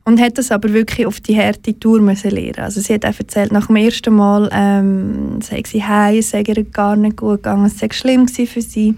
Und hat das aber wirklich auf die harte Tour müssen lernen. Also sie hat auch erzählt, nach dem ersten Mal ähm, sei sie heim, es sei ihr gar nicht gut gegangen, es sei schlimm für sie.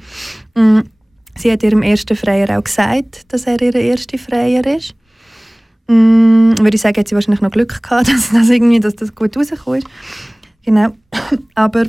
Mm, sie hat ihrem ersten Freier auch gesagt, dass er ihr erster Freier ist. Mm, würde ich sagen, hat sie wahrscheinlich noch Glück gehabt, dass, dass, irgendwie, dass das gut rausgekommen ist. Genau. Aber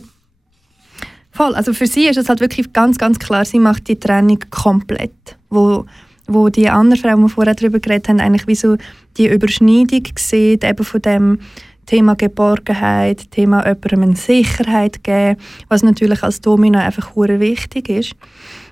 voll, also für sie ist es halt wirklich ganz, ganz klar, sie macht die Trennung komplett. Wo, wo die anderen Frauen, die wir vorher darüber geredet haben, eigentlich wie so die Überschneidung sieht, eben von dem Thema Geborgenheit, Thema jemandem eine Sicherheit geben, was natürlich als Domino einfach wichtig ist.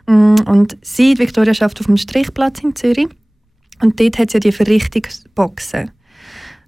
Mm, und sie, Victoria, schafft auf dem Strichplatz in Zürich und dort hat es ja die Verrichtungsboxen.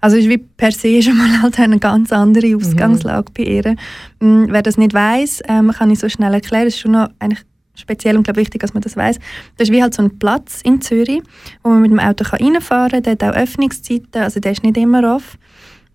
Also ist wie per se schon mal halt eine ganz andere mhm. Ausgangslage mhm. bei ihr. Ähm, wer das nicht weiß, ähm, kann ich so schnell erklären. Es ist schon noch eigentlich speziell und glaube wichtig, dass man das weiß. Das ist wie halt so ein Platz in Zürich, wo man mit dem Auto kann reinfahren kann. Der hat auch Öffnungszeiten, also der ist nicht immer off.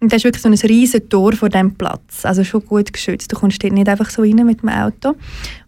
Und das ist wirklich so ein riesiges Tor vor diesem Platz, also schon gut geschützt. Du kommst dort nicht einfach so rein mit dem Auto.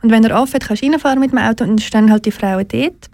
Und wenn er offen hat, kannst du reinfahren mit dem Auto und dann stehen halt die Frauen dort.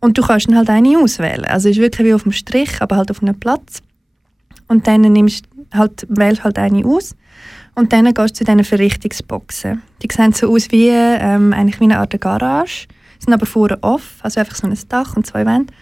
Und du kannst dann halt eine auswählen. Also es ist wirklich wie auf dem Strich, aber halt auf einem Platz. Und dann nimmst halt, wählst halt eine aus und dann gehst du zu diesen Verrichtungsboxen. Die sehen so aus wie, ähm, eigentlich wie eine Art Garage, sind aber vorne off, also einfach so ein Dach und zwei Wände.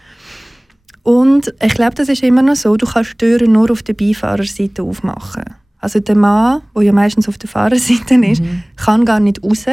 Und ich glaube, das ist immer noch so, du kannst Türen nur auf der Beifahrerseite aufmachen. Also der Mann, der ja meistens auf der Fahrerseite ist, mhm. kann gar nicht raus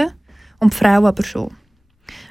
und die Frau aber schon.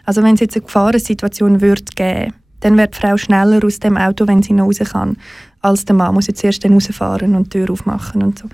Also wenn es jetzt eine Gefahrensituation würde geben, dann wird die Frau schneller aus dem Auto, wenn sie noch raus kann, als der Mann muss jetzt erst dann rausfahren und die Tür aufmachen und so.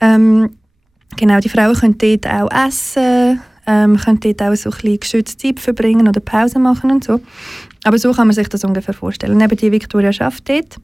Ähm, Genau, die Frauen können dort auch essen, ähm, können dort auch so ein bisschen geschützte Zeit verbringen oder Pause machen und so. Aber so kann man sich das ungefähr vorstellen. Neben die Victoria schafft dort.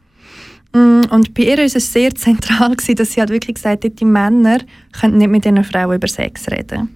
Mm, und bei ihr war es sehr zentral, dass sie halt wirklich gesagt hat, die Männer können nicht mit diesen Frauen über Sex reden.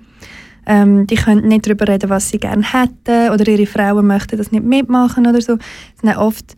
Ähm, die können nicht darüber reden, was sie gerne hätten oder ihre Frauen möchten das nicht mitmachen oder so. Es sind oft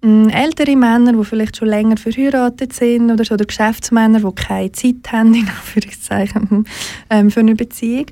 Mm, ältere Männer, die vielleicht schon länger verheiratet sind oder so, oder Geschäftsmänner, die keine Zeit haben, in Anführungszeichen, ähm, für eine Beziehung.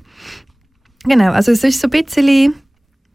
Genau, also es ist so ein bisschen,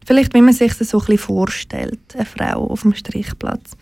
vielleicht wie man sich das so ein bisschen vorstellt, eine Frau auf dem Strichplatz.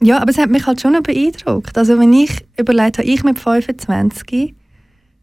Ja, aber es hat mich halt schon beeindruckt. Also wenn ich überlegt habe, ich mit 25,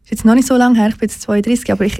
ist jetzt noch nicht so lange her, ich bin jetzt 32, aber ich,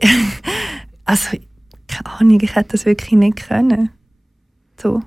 also keine Ahnung, ich hätte das wirklich nicht können. So.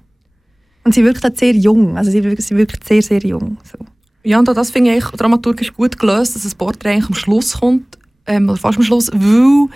Und sie wirkt halt sehr jung, also sie wirkt, sie wirkt sehr, sehr jung. So. Ja, und das finde ich dramaturgisch gut gelöst, dass das Porträt eigentlich am Schluss kommt, ähm, oder fast am Schluss, weil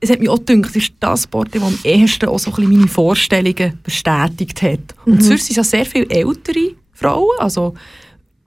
es hat mich auch gedacht, es ist das Porträt, das am ehesten auch so ein bisschen meine Vorstellungen bestätigt hat. Und mhm. sonst sind es ja sehr viele ältere Frauen, also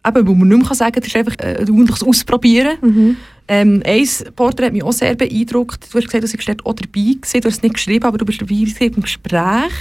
eben, wo man nicht mehr sagen kann, das ist einfach äh, ein ordentliches Ausprobieren. Mhm. Ähm, ein Porträt hat mich auch sehr beeindruckt. Du hast gesagt, du warst dort auch dabei gewesen. Du hast es nicht geschrieben, aber du bist dabei im Gespräch.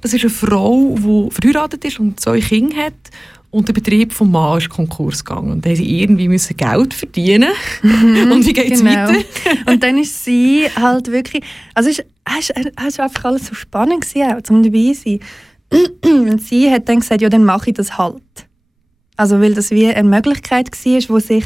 Das ist eine Frau, die verheiratet ist und zwei Kinder hat. Und der Betrieb des Mann ist Konkurs gegangen. Und sie irgendwie müssen Geld verdienen. Mhm, und wie geht es genau. weiter? und dann ist sie halt wirklich... Also es war einfach alles so spannend, gewesen, auch, um dabei zu sein. und sie hat dann gesagt, ja, dann mache ich das halt. Also weil das wie eine Möglichkeit war, die sich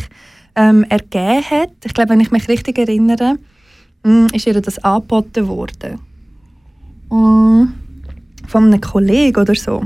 ähm, ergeben hat. Ich glaube, wenn ich mich richtig erinnere, mm, ist ihr das angeboten worden. Mm, von einem Kollegen oder so.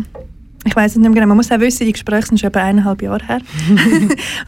Ich weiß es nicht mehr genau. Man muss auch wissen, die Gespräche sind schon etwa eineinhalb Jahre her.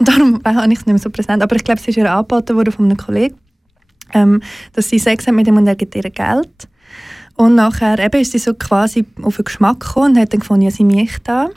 und darum habe ich es nicht mehr so präsent. Aber ich glaube, es ist ihr angeboten worden von einem Kollegen, ähm, dass sie Sex hat mit ihm und er gibt ihr Geld. Und nachher eben ist sie so quasi auf den Geschmack gekommen und hat dann gefunden, ja, sie mich da.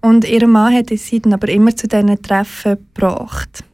Und ihr Mann hat sie dann aber immer zu diesen Treffen gebracht.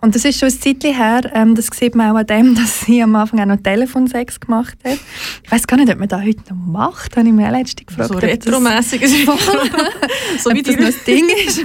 Und das ist schon ein Zeitchen her. Ähm, das sieht man auch an dem, dass sie am Anfang auch noch Telefonsex gemacht hat. Ich weiß gar nicht, ob man das heute noch macht, habe ich mir letztens gefragt. So retromässig ist so wie das noch das Ding ist.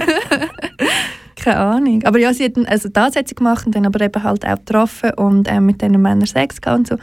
Keine Ahnung. Aber ja, sie hat also das hat sie gemacht und dann aber eben halt auch getroffen und ähm, mit diesen Männern Sex gehabt und so.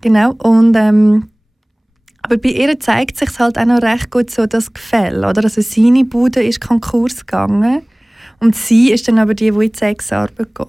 Genau. Und ähm, aber bei ihr zeigt sich halt auch noch recht gut so das Gefälle, oder? Also seine Bude ist Konkurs gegangen und sie ist dann aber die, die in die Sexarbeit geht.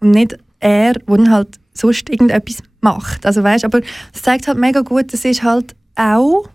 Und nicht er, der dann halt sonst irgendetwas macht. Also weißt, aber es zeigt halt mega gut, es ist halt auch,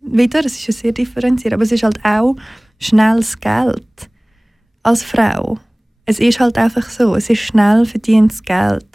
wieder, es ist ja sehr differenziert, aber es ist halt auch schnelles Geld als Frau. Es ist halt einfach so, es ist schnell verdientes Geld.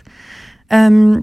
Ähm,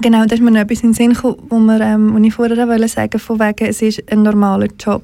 Genau, da ist mir noch etwas in den Sinn gekommen, wo, wir, ähm, wo ich vorher wollte sagen von wegen, es ist ein normaler Job.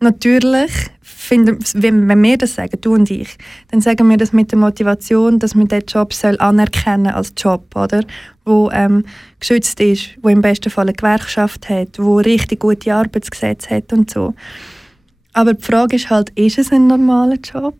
Natürlich, finden, wenn, wenn wir das sagen, du und ich, dann sagen wir das mit der Motivation, dass man diesen Job soll anerkennen als Job, oder? Wo ähm, geschützt ist, wo im besten Fall eine Gewerkschaft hat, wo richtig gute Arbeitsgesetze hat und so. Aber die Frage ist halt, ist es ein normaler Job?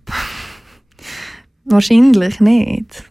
Wahrscheinlich nicht.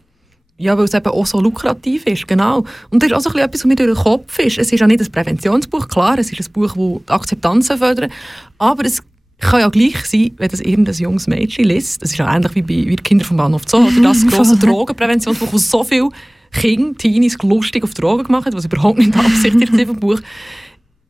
Ja, weil es eben auch so lukrativ ist, genau. Und das ist auch so etwas, was mir durch den Kopf ist. Es ist ja nicht ein Präventionsbuch, klar, es ist ein Buch, das die Akzeptanz fördert, aber es kann ja gleich sein, wenn das irgendein junges Mädchen liest. Das ist ja ähnlich wie bei wie Kinder vom Bahnhof Zoo, oder das grosse Drogenpräventionsbuch, wo so viele Kinder, Teenies lustig auf Drogen gemacht haben, was überhaupt nicht beabsichtigt ist im Buch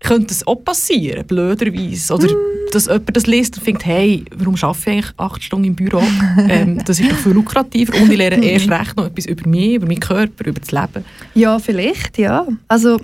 könnte es auch passieren, blöderweise. Oder mm. dass jemand das liest und denkt, hey, warum arbeite ich eigentlich acht Stunden im Büro? ähm, das ist doch viel lukrativer und ich lerne erst recht noch etwas über mich, über meinen Körper, über das Leben. Ja, vielleicht, ja. Also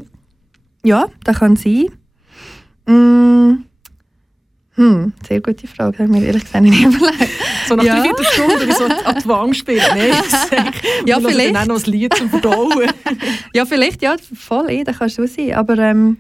ja, das kann sein. Mm, hm, sehr gute Frage, habe ich mir ehrlich gesagt nicht überlegt. So nach Ja. dreiviertel Stunde wie so an die Wange spielen. Nein, Ja, vielleicht. dann auch noch ein Lied zum Verdauen. Ja, vielleicht, ja, voll, eh, das kann schon sein. Aber ähm,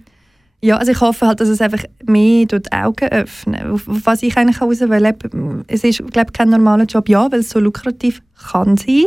ja, also ich hoffe halt, dass es einfach mehr die Augen öffnet. Was ich eigentlich heraus will, es ist, glaube ich, kein normaler Job, ja, weil es so lukrativ kann sein.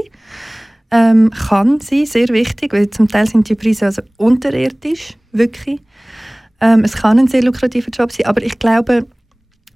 Ähm, kann sein, sehr wichtig, weil zum Teil sind die Preise also unterirdisch, wirklich. Ähm, es kann ein sehr lukrativer Job sein, aber ich glaube,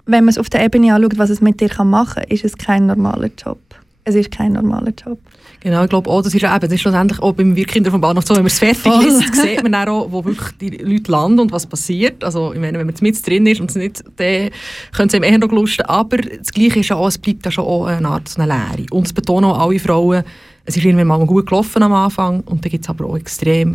wenn man es auf der Ebene anschaut, was es mit dir kann machen kann, ist es kein normaler Job. Es ist kein normaler Job. Genau, ich glaube auch, das ist eben, das ist schlussendlich auch beim Wirkinder vom Bahnhof so, wenn man es fertig Voll. liest, sieht man dann auch, wo wirklich die Leute landen und was passiert. Also, ich meine, wenn man jetzt mit drin ist und es nicht, dann könnte es einem eher noch lusten. Aber das Gleiche ist ja auch, es bleibt ja schon auch eine Art so eine Leere. Und es betonen auch alle Frauen, es ist irgendwann mal gut gelaufen am Anfang und dann gibt es aber auch extrem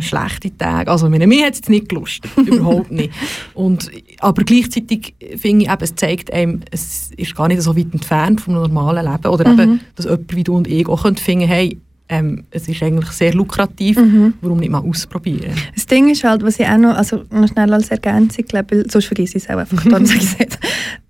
schlechte Tage. Also, meine, mir hat es nicht gelustet, überhaupt nicht. Und, aber gleichzeitig finde ich eben, es zeigt einem, es ist gar nicht so weit entfernt vom normalen Leben. Oder eben, dass jemand wie du und ich auch finden, hey, ähm, es ist eigentlich sehr lukrativ, warum nicht mal ausprobieren? Das Ding ist halt, was ich auch noch, also noch schnell als Ergänzung glaube, sonst vergesse ich es auch einfach, darum sage ich es jetzt.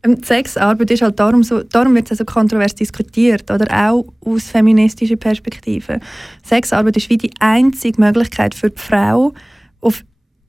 Ähm, Sexarbeit ist halt darum so, darum wird es also kontrovers diskutiert, oder auch aus feministischer Perspektive. Sexarbeit ist wie die einzige Möglichkeit für die Frau, auf,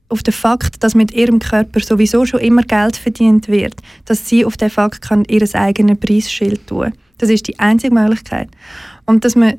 auf den Fakt, dass mit ihrem Körper sowieso schon immer Geld verdient wird, dass sie auf den Fakt kann ihr eigenes Preisschild tun. Das ist die einzige Möglichkeit. Und dass man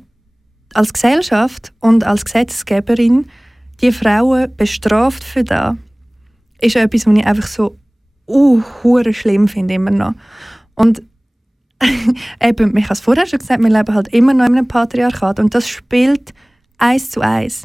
als Gesellschaft und als Gesetzgeberin die Frauen bestraft für das, ist etwas, was ich einfach so uh, schlimm finde immer noch. Und eben, ich habe es vorher schon gesagt, wir leben halt immer noch in einem Patriarchat und das spielt eins zu eins.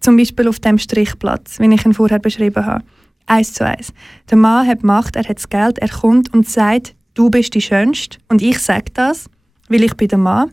Zum Beispiel auf dem Strichplatz, wie ich ihn vorher beschrieben habe. Eins zu eins. Der Mann hat Macht, er hat das Geld, er kommt und sagt, du bist die Schönste. Und ich sage das, weil ich bin der Mann.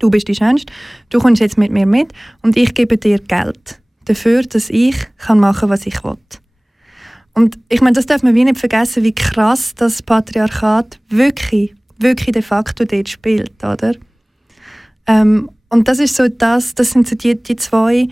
Du bist die Schönste. Du kommst jetzt mit mir mit und ich gebe dir Geld dafür, dass ich kann machen was ich will. Und ich meine, das darf man wie nicht vergessen, wie krass das Patriarchat wirklich, wirklich de facto dort spielt, oder? Ähm, und das ist so das, das sind so die, die zwei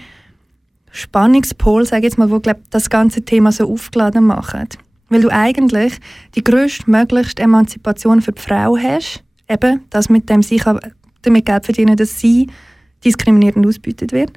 Spannungspole, sage ich jetzt mal, wo glaub, das ganze Thema so aufgeladen machen. Weil du eigentlich die größtmöglichste Emanzipation für die Frau hast, eben das mit dem kann damit Geld verdienen, dass sie diskriminierend und ausbeutet wird.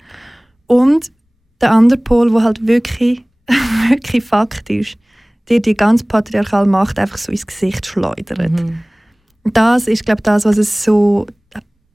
Und der andere Pol, wo halt wirklich, wirklich faktisch dir die ganze patriarchale Macht einfach so ins Gesicht schleudert. Und das ist, glaube ich, das, was es so,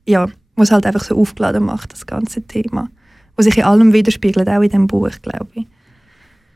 ja, was halt einfach so aufgeladen macht, das ganze Thema. Was sich in allem widerspiegelt, auch in dem Buch, glaube ich.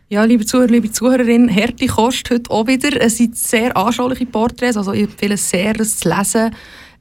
Ja, liebe Zuhörer, liebe Zuhörerinnen, Härte kostet heute auch wieder. Es sind sehr anschauliche Porträts, also ich empfehle es sehr, das zu lesen.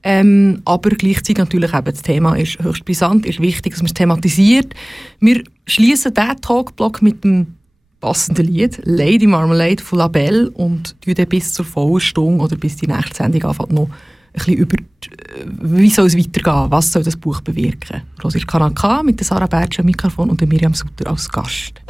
Ähm, aber gleichzeitig natürlich eben, das Thema ist höchst brisant, ist wichtig, dass man es thematisiert. Wir schließen diesen Talkblock mit dem passenden Lied «Lady Marmalade» von Labelle und dann bis zur vollen oder bis die nächste Sendung anfängt noch ein bisschen über, die- äh, wie soll es weitergehen, was soll das Buch bewirken. Los ist Kanal K mit Sarah Bertsch am Mikrofon und Miriam Sutter als Gast.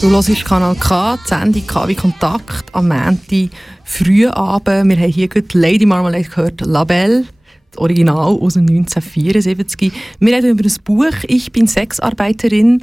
Du hörst Kanal K, die Sendung KW Kontakt am Montag frühen Abend. Wir haben hier gerade Lady Marmalade gehört, Labelle, das Original aus dem 1974. Wir reden über das Buch «Ich bin Sexarbeiterin».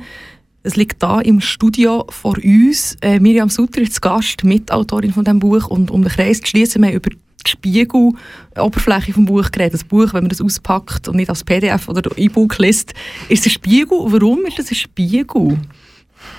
Es liegt da im Studio vor uns. Äh, Miriam Sutter ist Gast, Mitautorin von diesem Buch. Und um den Kreis zu schließen, wir haben über die Spiegel-Oberfläche vom Buch geredet. Das Buch, wenn man das auspackt und nicht als PDF oder E-Book liest, ist es ein Spiegel. Warum ist das ein Spiegel?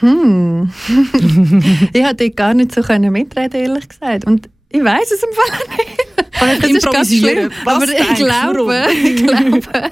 Ich hätte gar nicht so können mitreden, ehrlich gesagt. Und ich weiß es im Fall nicht. Kann ich Das ist ganz schlimm. Aber ich glaube, ich glaube,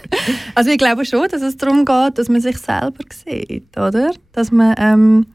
also ich glaube schon, dass es darum geht, dass man sich selber sieht, oder? Dass man, ähm,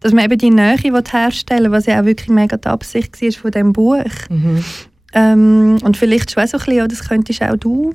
dass man eben die Nähe herstellen will, was ja auch wirklich mega die Absicht war von diesem Buch. Mhm. Ähm, und vielleicht schon so ein bisschen, das könntest auch du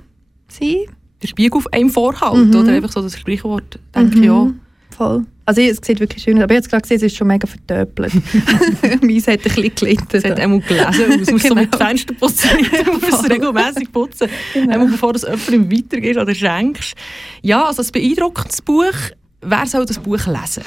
sein. Der Spiegel auf einem vorhält, Mhm. oder? Einfach so das Sprichwort, denke ich auch. Voll. Also es sieht wirklich schön aus. Aber ich habe jetzt gerade gesehen, es ist schon mega vertöpelt. Meins hat ein bisschen gelitten. Es hat einmal gelesen aus. Musst so Genau. mit dem Fenster putzen, du musst es regelmässig putzen. Genau. Einmal bevor du es jemandem weitergehst oder schenkst. Ja, also ein beeindruckendes Buch. Wer soll das Buch lesen?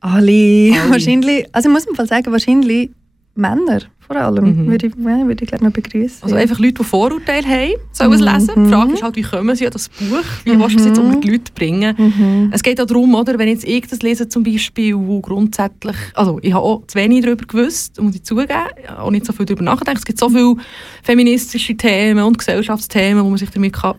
Alle. Alle. Wahrscheinlich, also ich muss mal sagen, wahrscheinlich Männer vor allem, Mhm. würde ich, ja, würde ich glaube noch begrüßen. Also einfach Leute, die Vorurteile haben, sollen es lesen. Die Frage ist halt, wie kommen sie an das Buch? Wie willst du es jetzt unter die Leute bringen? Es geht auch darum, oder, wenn jetzt ich das lese zum Beispiel, wo grundsätzlich, also ich habe auch zu wenig darüber gewusst, muss ich zugeben, auch nicht so viel darüber nachgedacht. Es gibt so viele feministische Themen und Gesellschaftsthemen, wo man sich damit kann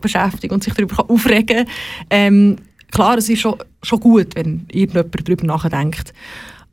beschäftigen und sich darüber kann aufregen kann. Ähm, klar, es ist schon, schon gut, wenn irgendjemand darüber nachdenkt.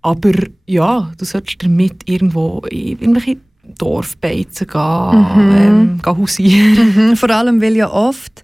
Aber ja, du solltest damit irgendwo in irgendwelche Dorfbeizen gehen, ähm, gehen hausieren. Mhm, vor allem, weil ja oft,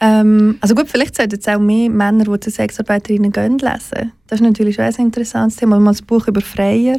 ähm, also gut, vielleicht sollten es auch mehr Männer, die zu Sexarbeiterinnen gehen, lesen. Das ist natürlich schon ein interessantes Thema. Mal ein Buch über Freier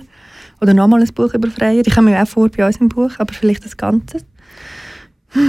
oder nochmal ein Buch über Freier. Ich komme mir auch vor bei uns im Buch, aber vielleicht das Ganze.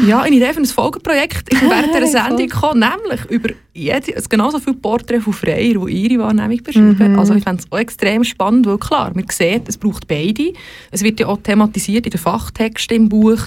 Ja, eine Idee für ein Folgeprojekt ist während dieser Sendung gekommen, nämlich über jede, genauso viele Porträts von Freier, die ihre Wahrnehmung beschreiben. Also ich fände es auch extrem spannend, weil klar, man sieht, es braucht beide. Es wird ja auch thematisiert in den Fachtexten im Buch.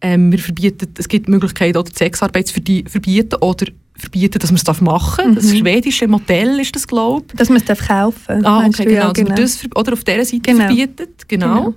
Ähm, wir verbieten, es gibt die Möglichkeit, auch die Sexarbeit zu verbieten oder verbieten, dass man es darf machen darf. Das schwedische Modell ist das, glaube ich. Dass man es darf kaufen Ah, meinst okay, genau. Ja, Dass man das oder auf dieser Seite Genau. verbietet. Genau. Genau.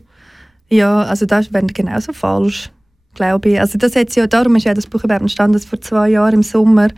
Ja, also das wäre genauso falsch, glaube ich. Also das ja, darum ist ja das Buch überhaupt entstanden, dass vor zwei Jahren im Sommer,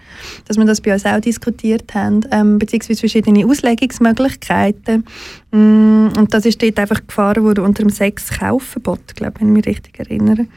dass wir das bei uns auch diskutiert haben, ähm, beziehungsweise verschiedene Auslegungsmöglichkeiten. Mm, und das ist dort einfach gefahren worden unter dem Sex-Kaufverbot, glaube wenn ich mich richtig erinnere.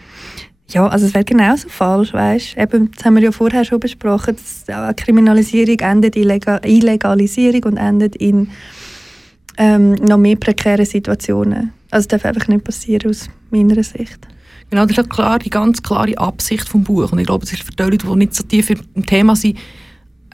Ja, also es wäre genauso falsch, weißt Eben, das haben wir ja vorher schon besprochen, dass Kriminalisierung endet in Lega- Illegalisierung und endet in ähm, noch mehr prekäre Situationen. Also es darf einfach nicht passieren aus meiner Sicht. Genau, das ist ja klar, die ganz klare Absicht vom Buch. Und ich glaube, es ist für die Leute, die nicht so tief im Thema sind,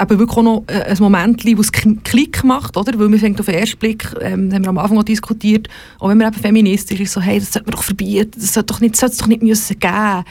eben wirklich auch noch äh, ein Moment, wo es Klick macht, oder? Weil man fängt auf den ersten Blick, ähm, haben wir am Anfang auch diskutiert, auch wenn man eben feministisch ist, so, hey, das sollte man doch verbieten, das sollte doch nicht, sollte es doch nicht müssen geben.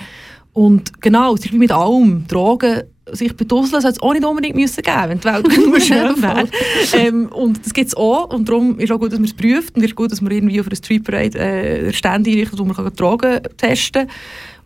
Und genau, es ist wie mit allem. Drogen, sich bedusseln, sollte es auch nicht unbedingt müssen geben, wenn die Welt nur schön wäre. ähm, und das gibt es auch. Und darum ist auch gut, dass man es prüft. Und es ist gut, dass man irgendwie auf einer Street Parade äh, Stände einrichtet, wo man kann Drogen testen kann.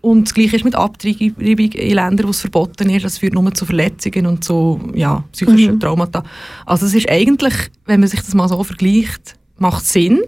Und das Gleiche ist mit Abtreibung in Ländern, wo es verboten ist. Das führt nur zu Verletzungen und zu ja, psychischen Traumata. Also es ist eigentlich, wenn man sich das mal so vergleicht, macht Sinn.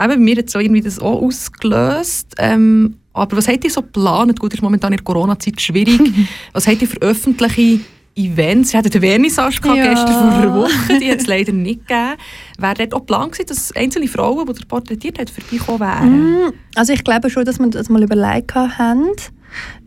Eben, bei mir hat so irgendwie das auch ausgelöst. Ähm, aber was habt ihr so geplant? Gut, ist momentan in der Corona-Zeit schwierig. was habt ihr für öffentliche Events? Wir hatten den Vernissage Ja. gestern vor einer Woche, die hat es leider nicht gegeben. Wäre dort auch geplant gewesen, dass einzelne Frauen, die ihr porträtiert hat, vorbeikommen wären? Also ich glaube schon, dass wir das mal überlegt haben.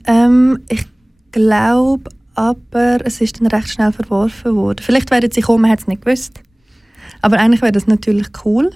Ähm, ich glaube aber, es ist dann recht schnell verworfen worden. Vielleicht werden sie kommen, man hat es nicht gewusst. Aber eigentlich wäre das natürlich cool.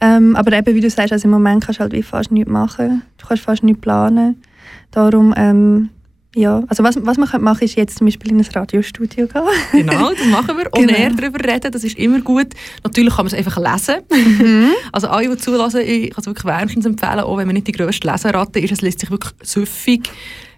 Ähm, aber eben, wie du sagst, also im Moment kannst du halt wie fast nichts machen. Du kannst fast nichts planen. Darum, ähm, ja, also was, was man könnte machen ist jetzt zum Beispiel in ein Radiostudio gehen. Genau, das machen wir. Und Genau. näher darüber reden, das ist immer gut. Natürlich kann man es einfach lesen. Also alle, die zulassen, ich kann es wirklich wärmstens empfehlen, auch wenn man nicht die grösste Leseratte ist, es liest sich wirklich süffig,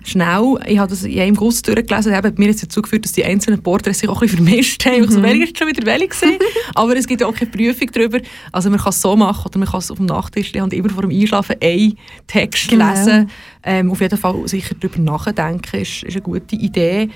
schnell. Ich habe das in einem Guss durchgelesen, eben, mir hat es dazu geführt, dass die einzelnen Porträts sich auch ein bisschen vermischt haben. Ich so, welche ist schon wieder welche? Aber es gibt ja auch keine Prüfung darüber. Also man kann es so machen, oder man kann es auf dem Nachttisch und immer vor dem Einschlafen einen Text Genau. lesen. Ähm, auf jeden Fall sicher darüber nachdenken, ist, ist eine gute Idee.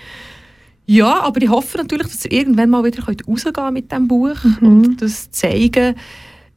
Ja, aber ich hoffe natürlich, dass ihr irgendwann mal wieder könnt rausgehen mit diesem Buch und das zeigen.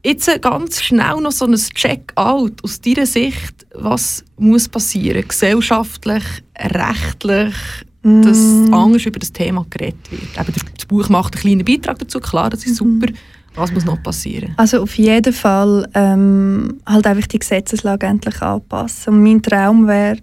Jetzt ganz schnell noch so ein Check-out aus deiner Sicht, was muss passieren, gesellschaftlich, rechtlich, dass anders über das Thema geredet wird. Eben, das Buch macht einen kleinen Beitrag dazu, klar, das ist super. Was muss noch passieren? Also auf jeden Fall ähm, halt einfach die Gesetzeslage endlich anpassen. Und mein Traum wäre,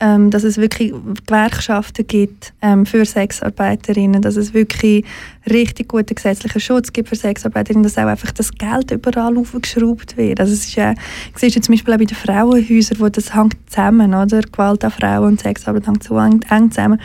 ähm, dass es wirklich Gewerkschaften gibt ähm, für Sexarbeiterinnen, dass es wirklich richtig guten gesetzlichen Schutz gibt für Sexarbeiterinnen, dass auch einfach das Geld überall aufgeschraubt wird. Also es ist ja, siehst du zum Beispiel auch bei den Frauenhäusern, wo das hängt zusammen, oder? Gewalt an Frauen und Sexarbeit hängt so eng, eng zusammen.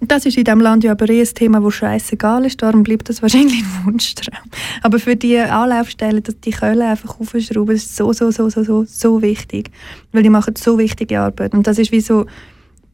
Das ist in diesem Land ja aber eh ein Thema, das scheißegal ist, darum bleibt das wahrscheinlich ein Wunschtraum. Aber für die Anlaufstellen, dass die können einfach aufschrauben, ist so, so, so, so, so, so wichtig. Weil die machen so wichtige Arbeit. Und das ist wie so,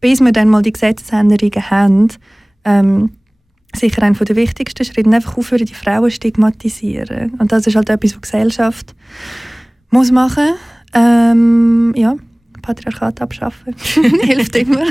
bis wir dann mal die Gesetzesänderungen haben, ähm, sicher einer der wichtigsten Schritte, einfach aufhören, die Frauen stigmatisieren. Und das ist halt etwas, was die Gesellschaft muss machen. Ähm, ja, Patriarchat abschaffen. Hilft immer.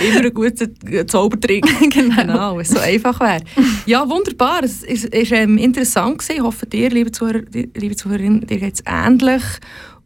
Immer ein guter Zaubertrick. Genau. genau, wenn es so einfach wäre. Ja, wunderbar. Es ist, ist ähm, interessant gewesen. Ich hoffe, dir, liebe, Zuhörer, liebe Zuhörerin, dir geht es ähnlich.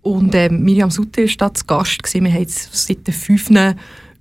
Und ähm, Miriam Sutter war da zu Gast. Gewesen. Wir haben jetzt seit den fünf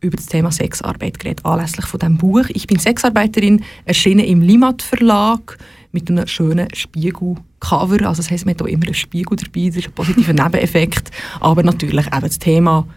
über das Thema Sexarbeit geredet, anlässlich von diesem Buch. Ich bin Sexarbeiterin, erschienen im Limat Verlag mit einem schönen Spiegelcover. Also das heisst, man hat auch immer einen Spiegel dabei, das ist ein positiver Nebeneffekt. Aber natürlich, eben das Thema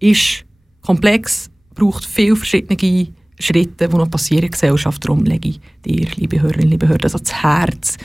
ist komplex, braucht viele verschiedene Schritte, die noch passieren in der Gesellschaft. Darum lege ich dir, liebe Hörerinnen, liebe Hörer, das ans Herz.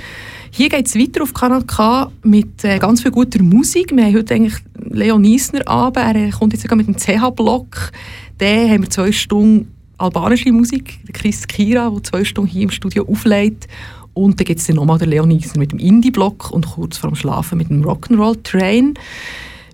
Hier geht es weiter auf Kanal K mit äh, ganz viel guter Musik. Wir haben heute eigentlich Leo Niesner an, er kommt jetzt sogar mit dem CH-Block. Dann haben wir zwei Stunden albanische Musik, der Chris Kira, der zwei Stunden hier im Studio auflegt. Und dann gibt es nochmal den Leo Niesner mit dem Indie-Block und kurz vor dem Schlafen mit dem Rock'n'Roll Train.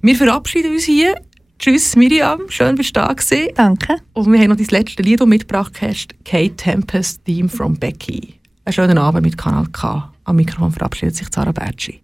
Wir verabschieden uns hier. Tschüss Miriam, schön bist du da gewesen. Danke. Und wir haben noch dein letzte Lied, das du mitgebracht hast, Kate Tempest, Theme from Becky. Einen schönen Abend mit Kanal K. Am Mikrofon verabschiedet sich Zara Bertschi.